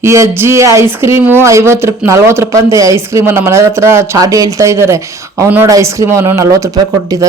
ಈ ಅಜ್ಜಿ ಐಸ್ ಕ್ರೀಮು ಐವತ್ತು ರೂಪಾಯಿ ನಲ್ವತ್ತು ರೂಪಾಯಿ ಅಂದೆ ಐಸ್ ಕ್ರೀಮು ನಮ್ಮ ಮನೆ ಹತ್ರ ಚಾಡಿ ಹೇಳ್ತಾ ಇದ್ದಾರೆ ಅವ್ನು ನೋಡಿ ಐಸ್ ಕ್ರೀಮ್ ಅವನು ನಲ್ವತ್ತು ರೂಪಾಯಿ ಕೊಟ್ಟಿದ್ದ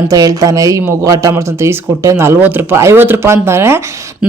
ಅಂತ ಹೇಳ್ತಾನೆ. ಈ ಮಗು ಆಟ ಮಾಡ್ತಂತ ಈಸ್ಕೊಟ್ಟೆ ನಲ್ವತ್ತು ರೂಪಾಯಿ, ಐವತ್ತು ರೂಪಾಯಿ ಅಂತಾನೆ.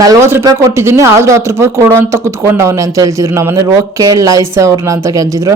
ನಲ್ವತ್ತು ರೂಪಾಯಿ ಕೊಟ್ಟಿದ್ದೀನಿ, ಆದರೂ ಹತ್ತು ರೂಪಾಯಿ ಕೊಡು ಅಂತ ಕುತ್ಕೊಂಡವನೆ ಅಂತ ಹೇಳ್ತಿದ್ರು. ನಮ್ಮ ಮನೇಲಿ ಹೋಗಿ ಕೇಳಲ್ಲ ಐಸ್ ಅವ್ರನ್ನ ಅಂತ ಕೇಳ್ತಿದ್ರು.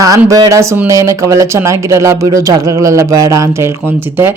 ನಾನು ಬೇಡ ಸುಮ್ಮನೆ ಏನಕ್ಕೆ ಅವೆಲ್ಲ ಚೆನ್ನಾಗಿರಲ್ಲ, ಬಿಡು ಜಗಳಗಳೆಲ್ಲ ಬೇಡ ಅಂತ ಹೇಳ್ಕೊತಿದ್ದೆ.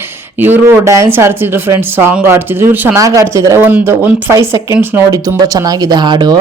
ಇವರು ಡ್ಯಾನ್ಸ್ ಆಡ್ತಿದ್ರು ಫ್ರೆಂಡ್ಸ್ ಸಾಂಗ್ ಆಡ್ತಿದ್ರು. ಇವ್ರು ಚೆನ್ನಾಗಿ ಆಡ್ತಿದ್ದಾರೆ ಒಂದು ಒಂದು ಫೈವ್ ಸೆಕೆಂಡ್ಸ್ ನೋಡಿ, ತುಂಬ ಚೆನ್ನಾಗಿದೆ ಹಾಡು.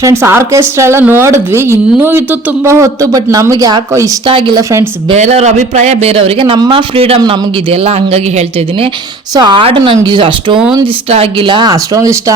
ಫ್ರೆಂಡ್ಸ್ ಆರ್ಕೆಸ್ಟ್ರಾ ಎಲ್ಲ ನೋಡಿದ್ವಿ. ಇನ್ನೂ ಇದು ತುಂಬ ಹೊತ್ತು ಬಟ್ ನಮಗೆ ಯಾಕೋ ಇಷ್ಟ ಆಗಿಲ್ಲ ಫ್ರೆಂಡ್ಸ್ ಬೇರೆಯವ್ರ ಅಭಿಪ್ರಾಯ, ಬೇರೆಯವರಿಗೆ ನಮ್ಮ ಫ್ರೀಡಮ್ ನಮಗಿದೆಯಲ್ಲ, ಹಂಗಾಗಿ ಹೇಳ್ತಾ ಇದ್ದೀನಿ. ಸೊ ಹಾಡು ನನಗೆ ಅಷ್ಟೊಂದು ಇಷ್ಟ ಆಗಿಲ್ಲ, ಅಷ್ಟೊಂದು ಇಷ್ಟ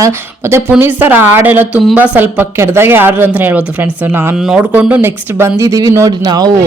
ಮತ್ತು ಪುನೀತ್ ಸರ್ ಹಾಡೆಲ್ಲ ತುಂಬ ಸ್ವಲ್ಪ ಕೆಡ್ದಾಗೆ ಹಾಡ್ರು ಅಂತ ಹೇಳ್ಬೋದು ಫ್ರೆಂಡ್ಸ್ ನಾನು ನೋಡಿಕೊಂಡು ನೆಕ್ಸ್ಟ್ ಬಂದಿದ್ದೀವಿ ನೋಡಿ ನಾವು.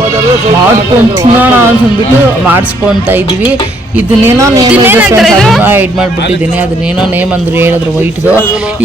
ಮಾಡ್ಕೊಂಡು ತಿನ್ನೋಣ ಅಂತ ಅಂದ್ಬಿಟ್ಟು ಮಾಡಿಸ್ಕೊತಾ ಇದ್ದೀವಿ ಇದನ್ನೇನೋ ನೇಮ್ ಇದೆ? ಐಡ್ ಅದನ್ನ ಹೈಡ್ ಮಾಡ್ಬಿಟ್ಟಿದ್ದೀನಿ. ಅದನ್ನೇನೋ ನೇಮ್ ಅಂದ್ರೆ ಹೇಳಿದ್ರು ವೈಟ್ದು.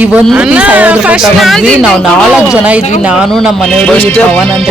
ಈ ಒಂದು ಪೀಸ್ ಐವತ್ತು ರೂಪಾಯಿ ತಗೊಂಡ್ವಿ ನಾವು ನಾಲ್ಕು ಜನ ಇದ್ವಿ. ನಾನು ನಮ್ಮ ಮನೆಯವರು ಪವನ್ ಅಂತ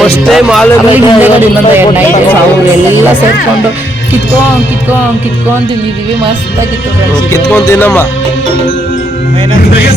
ಹಿಂದೆಗಡೆ ಇನ್ನೊಂದು ಎಣ್ಣೆ ಅವರೆಲ್ಲ ಸೇರ್ಕೊಂಡು ಕಿತ್ಕೊಂಡ್ ಕಿತ್ಕೊಂಡ್ ಕಿತ್ಕೊಂಡ್ ತಿಂದಿದೀವಿ ಮಸ್ತಾಗಿ ಕಿತ್ಕೊಂಡು ಕಿತ್ಕೊಂಡ್ ತಿನ್ನಮ್ಮ.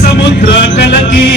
ಸಮುದ್ರ ಕಲಕಿ.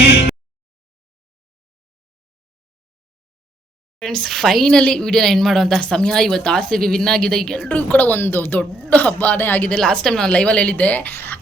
ಫ್ರೆಂಡ್ಸ್ ಫೈನಲಿ ವಿಡಿಯೋನ ಎಂಡ್ ಮಾಡುವಂತಹ ಸಮಯ ಇವತ್ತು ಆರ್ ಸಿ ಬಿ ವಿನ್ ಆಗಿದೆ. ಎಲ್ಲರಿಗೂ ಕೂಡ ಒಂದು ದೊಡ್ಡ ಹಬ್ಬನೇ ಆಗಿದೆ. ಲಾಸ್ಟ್ ಟೈಮ್ ನಾನು ಲೈವಲ್ಲಿ ಹೇಳಿದ್ದೆ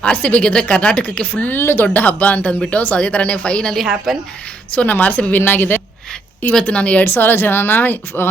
ಆರ್ ಸಿ ಬಿ ಗೆದ್ರೆ ಕರ್ನಾಟಕಕ್ಕೆ ಫುಲ್ ದೊಡ್ಡ ಹಬ್ಬ ಅಂತ ಅಂದ್ಬಿಟ್ಟು ಸೊ ಅದೇ ಥರನೇ ಫೈನಲಿ ಹ್ಯಾಪನ್ ಸೊ ನಮ್ಮ ಆರ್ ಸಿ ಬಿ ವಿನ್ ಆಗಿದೆ. ಇವತ್ತು ನಾನು ಎರಡು ಸಾವಿರ ಜನನ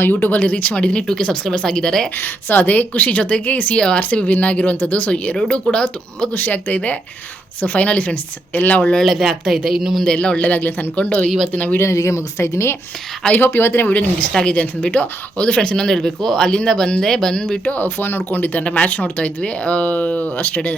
ಯೂಟ್ಯೂಬಲ್ಲಿ ರೀಚ್ ಮಾಡಿದ್ದೀನಿ. ಟು ಕೆ ಸಬ್ಸ್ಕ್ರೈಬರ್ಸ್ ಆಗಿದ್ದಾರೆ. ಸೊ ಅದೇ ಖುಷಿ ಜೊತೆಗೆ C R C B win ಆಗಿರುವಂಥದ್ದು. ಸೊ ಎರಡೂ ಕೂಡ ತುಂಬ ಖುಷಿ ಆಗ್ತಾ ಇದೆ. ಸೊ ಫೈನಲಿ ಫ್ರೆಂಡ್ಸ್ ಎಲ್ಲ ಒಳ್ಳೊಳ್ಳೆದೇ ಇದೆ. ಇನ್ನು ಮುಂದೆ ಎಲ್ಲ ಒಳ್ಳೇದಾಗಲಿ ಅಂತ ಅಂದ್ಕೊಂಡು ಇವತ್ತಿನ ವೀಡಿಯೋನ ಇಲ್ಲಿಗೆ ಮುಗಿಸ್ತಾ ಇದ್ದೀನಿ. ಐ ಹೋಪ್ ಇವತ್ತಿನ ವೀಡಿಯೋ ನಿಮ್ಗೆ ಇಷ್ಟ ಆಗಿದೆ ಅಂತ ಅಂದ್ಬಿಟ್ಟು, ಹೌದು ಫ್ರೆಂಡ್ಸ್ ಇನ್ನೊಂದು ಹೇಳಬೇಕು. ಅಲ್ಲಿಂದ ಬಂದೆ, ಬಂದುಬಿಟ್ಟು ಫೋನ್ ನೋಡ್ಕೊಂಡಿದ್ದೆ, ಅಂದರೆ ಮ್ಯಾಚ್ ನೋಡ್ತಾ ಇದ್ವಿ. ಅಷ್ಟೇ.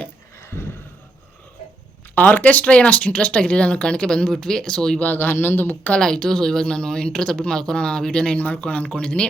ಆರ್ಕೆಸ್ಟ್ರಾ ಏನು ಅಷ್ಟು ಇಂಟ್ರೆಸ್ಟ್ ಆಗಿರಲಿಲ್ಲ ಅನ್ನೋ ಕಾರಣಕ್ಕೆ ಬಂದುಬಿಟ್ವಿ. ಸೊ ಇವಾಗ ಹನ್ನೊಂದು ಮುಕ್ಕಾಲಾಯಿತು ಸೊ ಇವಾಗ ನಾನು ಇಂಟ್ರೋ ಮಾಡ್ಕೊಳೋಣ, ಆ ವೀಡಿಯೋನ ಏನು ಮಾಡ್ಕೊಳ್ಳೋಣ ಅಂದ್ಕೊಂಡಿದ್ದೀನಿ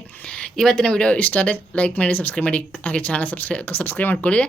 ಇವತ್ತಿನ ವೀಡಿಯೋ ಇಷ್ಟ ಆದರೆ ಲೈಕ್ ಮಾಡಿ ಸಬ್ಸ್ಕ್ರೈಬ್ ಮಾಡಿ, ಹಾಗೆ ಚಾನಲ್ ಸಬ್ಸ್ಕ್ರೈಬ್ ಸಬ್ಸ್ಕ್ರೈಬ್ ಮಾಡ್ಕೊಳ್ಳಿ.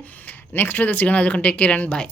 ನೆಕ್ಸ್ಟ್ ವಿಡಿಯೋ ಸಿಗೋಣ ಅದಕ್ಕೆ ಕೇರ್ ಆ್ಯಂಡ್ ಬಾಯ್